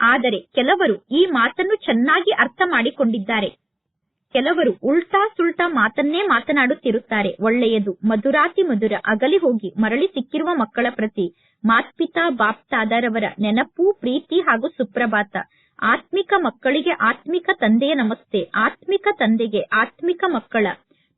ಆದರೆ ಕೆಲವರು ಈ ಮಾತನ್ನು ಚೆನ್ನಾಗಿ ಅರ್ಥ ಮಾಡಿಕೊಂಡಿದ್ದಾರೆ. ಕೆಲವರು ಉಲ್ಟಾ ಸುಲ್ಟಾ ಮಾತನ್ನೇ ಮಾತನಾಡುತ್ತಿರುತ್ತಾರೆ. ಒಳ್ಳೆಯದು, ಮಧುರಾತಿ ಮಧುರ, ಅಗಲಿ ಹೋಗಿ, ಮರಳಿ ಸಿಕ್ಕಿರುವ ಮಕ್ಕಳ ಪ್ರತಿ, ಮಾತ್ಪಿತಾ ಬಾಪ್ತಾದರವರ ನೆನಪು, ಪ್ರೀತಿ ಹಾಗೂ ಸುಪ್ರಭಾತ. ಆತ್ಮಿಕ ಮಕ್ಕಳಿಗೆ ಆತ್ಮಿಕ ತಂದೆಯ ನಮಸ್ತೆ, ಆತ್ಮಿಕ ತಂದೆಗೆ ಆತ್ಮಿಕ ಮಕ್ಕಳ.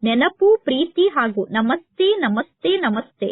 ನೆನಪು, ಪ್ರೀತಿ ಹಾಗೂ ನಮಸ್ತೆ ನಮಸ್ತೆ ನಮಸ್ತೆ.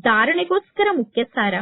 ಧಾರಣೆಗೋಸ್ಕರ ಮುಖ್ಯ ಸಾರ.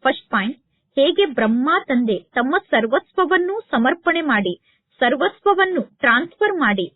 ಫಸ್ಟ್ ಪಾಯಿಂಟ್, ಹೇಗೆ ಬ್ರಹ್ಮ ತಂದೆ ತಮ್ಮ ಸರ್ವಸ್ವವನ್ನು ಸಮರ್ಪಣೆ ಮಾಡಿ, ಸರ್ವಸ್ವವನ್ನು ಟ್ರಾನ್ಸ್ಫರ್ ಮಾಡಿ,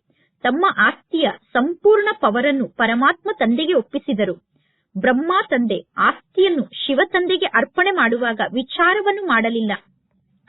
ತಮ್ಮ ಆಸ್ತಿಯ ಸಂಪೂರ್ಣ ಪವರನ್ನು ಪರಮಾತ್ಮ ತಂದೆಗೆ ಒಪ್ಪಿಸಿದರು. ಬ್ರಹ್ಮ ತಂದೆ ಆಸ್ತಿಯನ್ನು ಶಿವ ತಂದೆಗೆ ಅರ್ಪಣೆ ಮಾಡುವಾಗ ವಿಚಾರವನ್ನು ಮಾಡಲಿಲ್ಲ.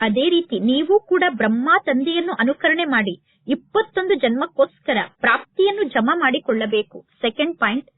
ಅದೇ ರೀತಿ ನೀವು ಕೂಡ ಬ್ರಹ್ಮ ತಂದೆಯನ್ನು ಅನುಕರಣೆ ಮಾಡಿ ಇಪ್ಪತ್ತೊಂದು ಜನ್ಮಕ್ಕೋಸ್ಕರ ಪ್ರಾಪ್ತಿಯನ್ನು ಜಮಾ ಮಾಡಿಕೊಳ್ಳಬೇಕು. ಸೆಕೆಂಡ್ ಪಾಯಿಂಟ್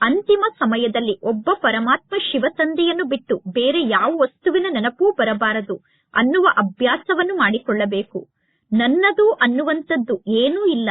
ಅಂತಿಮ ಸಮಯದಲ್ಲಿ ಒಬ್ಬ ಪರಮಾತ್ಮ ಶಿವ ತಂದೆಯನ್ನು ಬಿಟ್ಟು ಬೇರೆ ಯಾವ ವಸ್ತುವಿನ ನೆನಪೂ ಬರಬಾರದು ಅನ್ನುವ ಅಭ್ಯಾಸವನ್ನು ಮಾಡಿಕೊಳ್ಳಬೇಕು. ನನ್ನದು ಅನ್ನುವಂಥದ್ದು ಏನೂ ಇಲ್ಲ.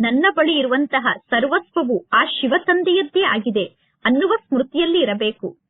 ನನ್ನ ಬಳಿ ಇರುವಂತಹ ಸರ್ವಸ್ವವು ಆ ಶಿವ ತಂದೆಯದ್ದೇ ಆಗಿದೆ ಅನ್ನುವ ಸ್ಮೃತಿಯಲ್ಲಿ ಇರಬೇಕು.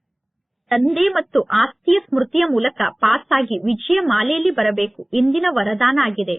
ತಂದೆ ಮತ್ತು ಆಸ್ತಿಯ ಸ್ಮೃತಿಯ ಮೂಲಕ ಪಾಸ್ ಆಗಿ ವಿಜಯ ಮಾಲೆಯಲ್ಲಿ ಬರಬೇಕು ಇಂದಿನ ವರದಾನ ಆಗಿದೆ.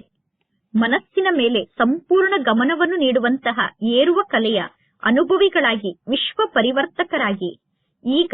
ಮನಸ್ಸಿನ ಮೇಲೆ ಸಂಪೂರ್ಣ ಗಮನವನ್ನು ನೀಡುವಂತಹ ಏರುವ ಕಲೆಯ ಅನುಭವಿಗಳಾಗಿ, ವಿಶ್ವ ಪರಿವರ್ತಕರಾಗಿ, ಈಗ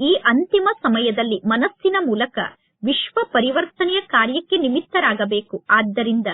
ಈ ಅಂತಿಮ ಸಮಯದಲ್ಲಿ ಮನಸ್ಸಿನ ಮೂಲಕ ವಿಶ್ವ ಪರಿವರ್ತನೆಯ ಕಾರ್ಯಕ್ಕೆ ನಿಮಿತ್ತರಾಗಬೇಕು. ಆದ್ದರಿಂದ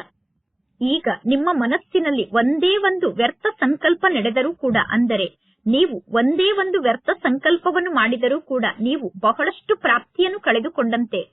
ಈಗ ನಿಮ್ಮ ಮನಸ್ಸಿನಲ್ಲಿ ಒಂದೇ ಒಂದು ವ್ಯರ್ಥ ಸಂಕಲ್ಪ ನಡೆದರೂ ಕೂಡ, ಅಂದರೆ ನೀವು ಒಂದೇ ಒಂದು ವ್ಯರ್ಥ ಸಂಕಲ್ಪವನ್ನು ಮಾಡಿದರೂ ಕೂಡ ನೀವು ಬಹಳಷ್ಟು ಪ್ರಾಪ್ತಿಯನ್ನು ಕಳೆದುಕೊಂಡಂತೆ.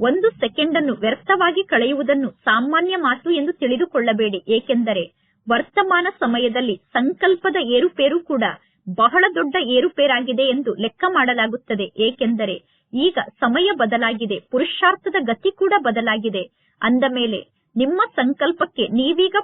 ಒಂದು ಸೆಕೆಂಡ್ ಅನ್ನು ವ್ಯರ್ಥವಾಗಿ ಕಳೆಯುವುದನ್ನು ಸಾಮಾನ್ಯ ಮಾತು ಎಂದು ತಿಳಿದುಕೊಳ್ಳಬೇಡಿ. ಏಕೆಂದರೆ ವರ್ತಮಾನ ಸಮಯದಲ್ಲಿ ಸಂಕಲ್ಪದ ಏರುಪೇರು ಕೂಡ ಬಹಳ ದೊಡ್ಡ ಏರುಪೇರಾಗಿದೆ ಎಂದು ಲೆಕ್ಕ ಮಾಡಲಾಗುತ್ತದೆ. ಏಕೆಂದರೆ ಈಗ ಸಮಯ ಬದಲಾಗಿದೆ, ಪುರುಷಾರ್ಥದ ಗತಿ ಕೂಡ ಬದಲಾಗಿದೆ. ಅಂದ ಮೇಲೆ ನಿಮ್ಮ ಸಂಕಲ್ಪಕ್ಕೆ ನೀವೀಗ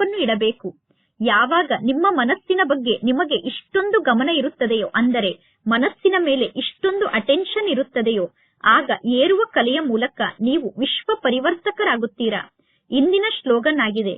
ಅನ್ನು ಇಡಬೇಕು. ಯಾವಾಗ ನಿಮ್ಮ ಮನಸ್ಸಿನ ಬಗ್ಗೆ ನಿಮಗೆ ಇಷ್ಟೊಂದು ಗಮನ ಇರುತ್ತದೆಯೋ, ಅಂದರೆ ಮನಸ್ಸಿನ ಮೇಲೆ ಇಷ್ಟೊಂದು ಅಟೆನ್ಷನ್ ಇರುತ್ತದೆಯೋ, ಆಗ ಏರುವ ಕಲೆಯ ಮೂಲಕ ನೀವು ವಿಶ್ವ ಪರಿವರ್ತಕರಾಗುತ್ತೀರಾ ಇಂದಿನ ಶ್ಲೋಗನ್ ಆಗಿದೆ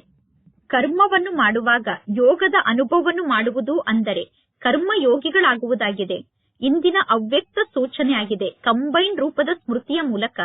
ಕರ್ಮವನ್ನು ಮಾಡುವಾಗ ಯೋಗದ ಅನುಭವವನ್ನು ಮಾಡುವುದು ಅಂದರೆ ಕರ್ಮ ಯೋಗಿಗಳಾಗುವುದಾಗಿದೆ. ಇಂದಿನ ಅವ್ಯಕ್ತ ಸೂಚನೆಯಾಗಿದೆ, ಕಂಬೈನ್ ರೂಪದ ಸ್ಮೃತಿಯ ಮೂಲಕ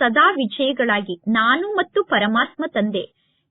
ಸದಾ ವಿಜಯಿಗಳಾಗಿ ನಾನು ಮತ್ತು ಪರಮಾತ್ಮ ತಂದೆ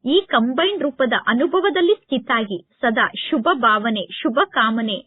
ಈ ಕಂಬೈನ್ ರೂಪದ ಅನುಭವದಲ್ಲಿ ಸ್ಥಿತಾಗಿ. ಸದಾ ಶುಭ ಭಾವನೆ, ಶುಭ ಕಾಮನೆ,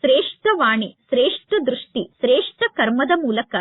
ಶ್ರೇಷ್ಠ ವಾಣಿ, ಶ್ರೇಷ್ಠ ದೃಷ್ಟಿ, ಶ್ರೇಷ್ಠ ಕರ್ಮದ ಮೂಲಕ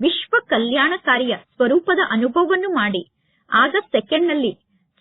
ವಿಶ್ವ ಕಲ್ಯಾಣಕಾರಿಯ ಸ್ವರೂಪದ ಅನುಭವವನ್ನು ಮಾಡಿ. ಆಗ ಸೆಕೆಂಡ್ನಲ್ಲಿ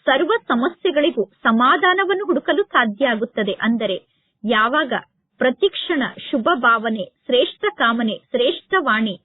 ಸರ್ವ ಸಮಸ್ಯೆಗಳಿಗೂ ಸಮಾಧಾನವನ್ನು ಹುಡುಕಲು ಸಾಧ್ಯ ಆಗುತ್ತದೆ ಅಂದರೆ ಯಾವಾಗ ಪ್ರತಿಕ್ಷಣ ಶುಭ ಭಾವನೆ, ಶ್ರೇಷ್ಠ ಕಾಮನೆ, ಶ್ರೇಷ್ಠ ವಾಣಿ,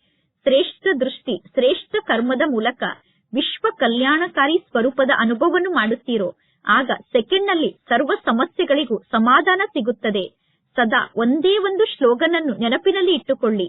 ಶ್ರೇಷ್ಠ ದೃಷ್ಟಿ, ಶ್ರೇಷ್ಠ ಕರ್ಮದ ಮೂಲಕ ವಿಶ್ವ ಕಲ್ಯಾಣಕಾರಿ ಸ್ವರೂಪದ ಅನುಭವವನ್ನು ಮಾಡುತ್ತೀರೋ, ಆಗ ಸೆಕೆಂಡ್ನಲ್ಲಿ ಸರ್ವ ಸಮಸ್ಯೆಗಳಿಗೂ ಸಮಾಧಾನ ಸಿಗುತ್ತದೆ. ಸದಾ ಒಂದೇ ಒಂದು ಶ್ಲೋಗನ್ ಅನ್ನು ನೆನಪಿನಲ್ಲಿ ಇಟ್ಟುಕೊಳ್ಳಿ.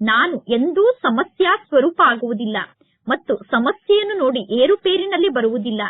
ನಾನು ಎಂದೂ ಸಮಸ್ಯಾ ಸ್ವರೂಪ ಆಗುವುದಿಲ್ಲ ಮತ್ತು ಸಮಸ್ಯೆಯನ್ನು ನೋಡಿ ಏರುಪೇರಿನಲ್ಲಿ ಬರುವುದಿಲ್ಲ.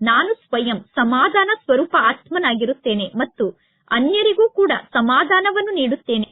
ನಾನು ಸ್ವಯಂ ಸಮಾಧಾನ ಸ್ವರೂಪ ಆತ್ಮನಾಗಿರುತ್ತೇನೆ ಮತ್ತು ಅನ್ಯರಿಗೂ ಕೂಡ ಸಮಾಧಾನವನ್ನು ನೀಡುತ್ತೇನೆ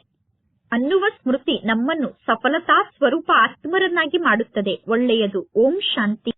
ಅನ್ನುವ ಸ್ಮೃತಿ ನಮ್ಮನ್ನು ಸಫಲತಾ ಸ್ವರೂಪ ಆತ್ಮರನ್ನಾಗಿ ಮಾಡುತ್ತದೆ. ಒಳ್ಳೆಯದು. ಓಂ ಶಾಂತಿ.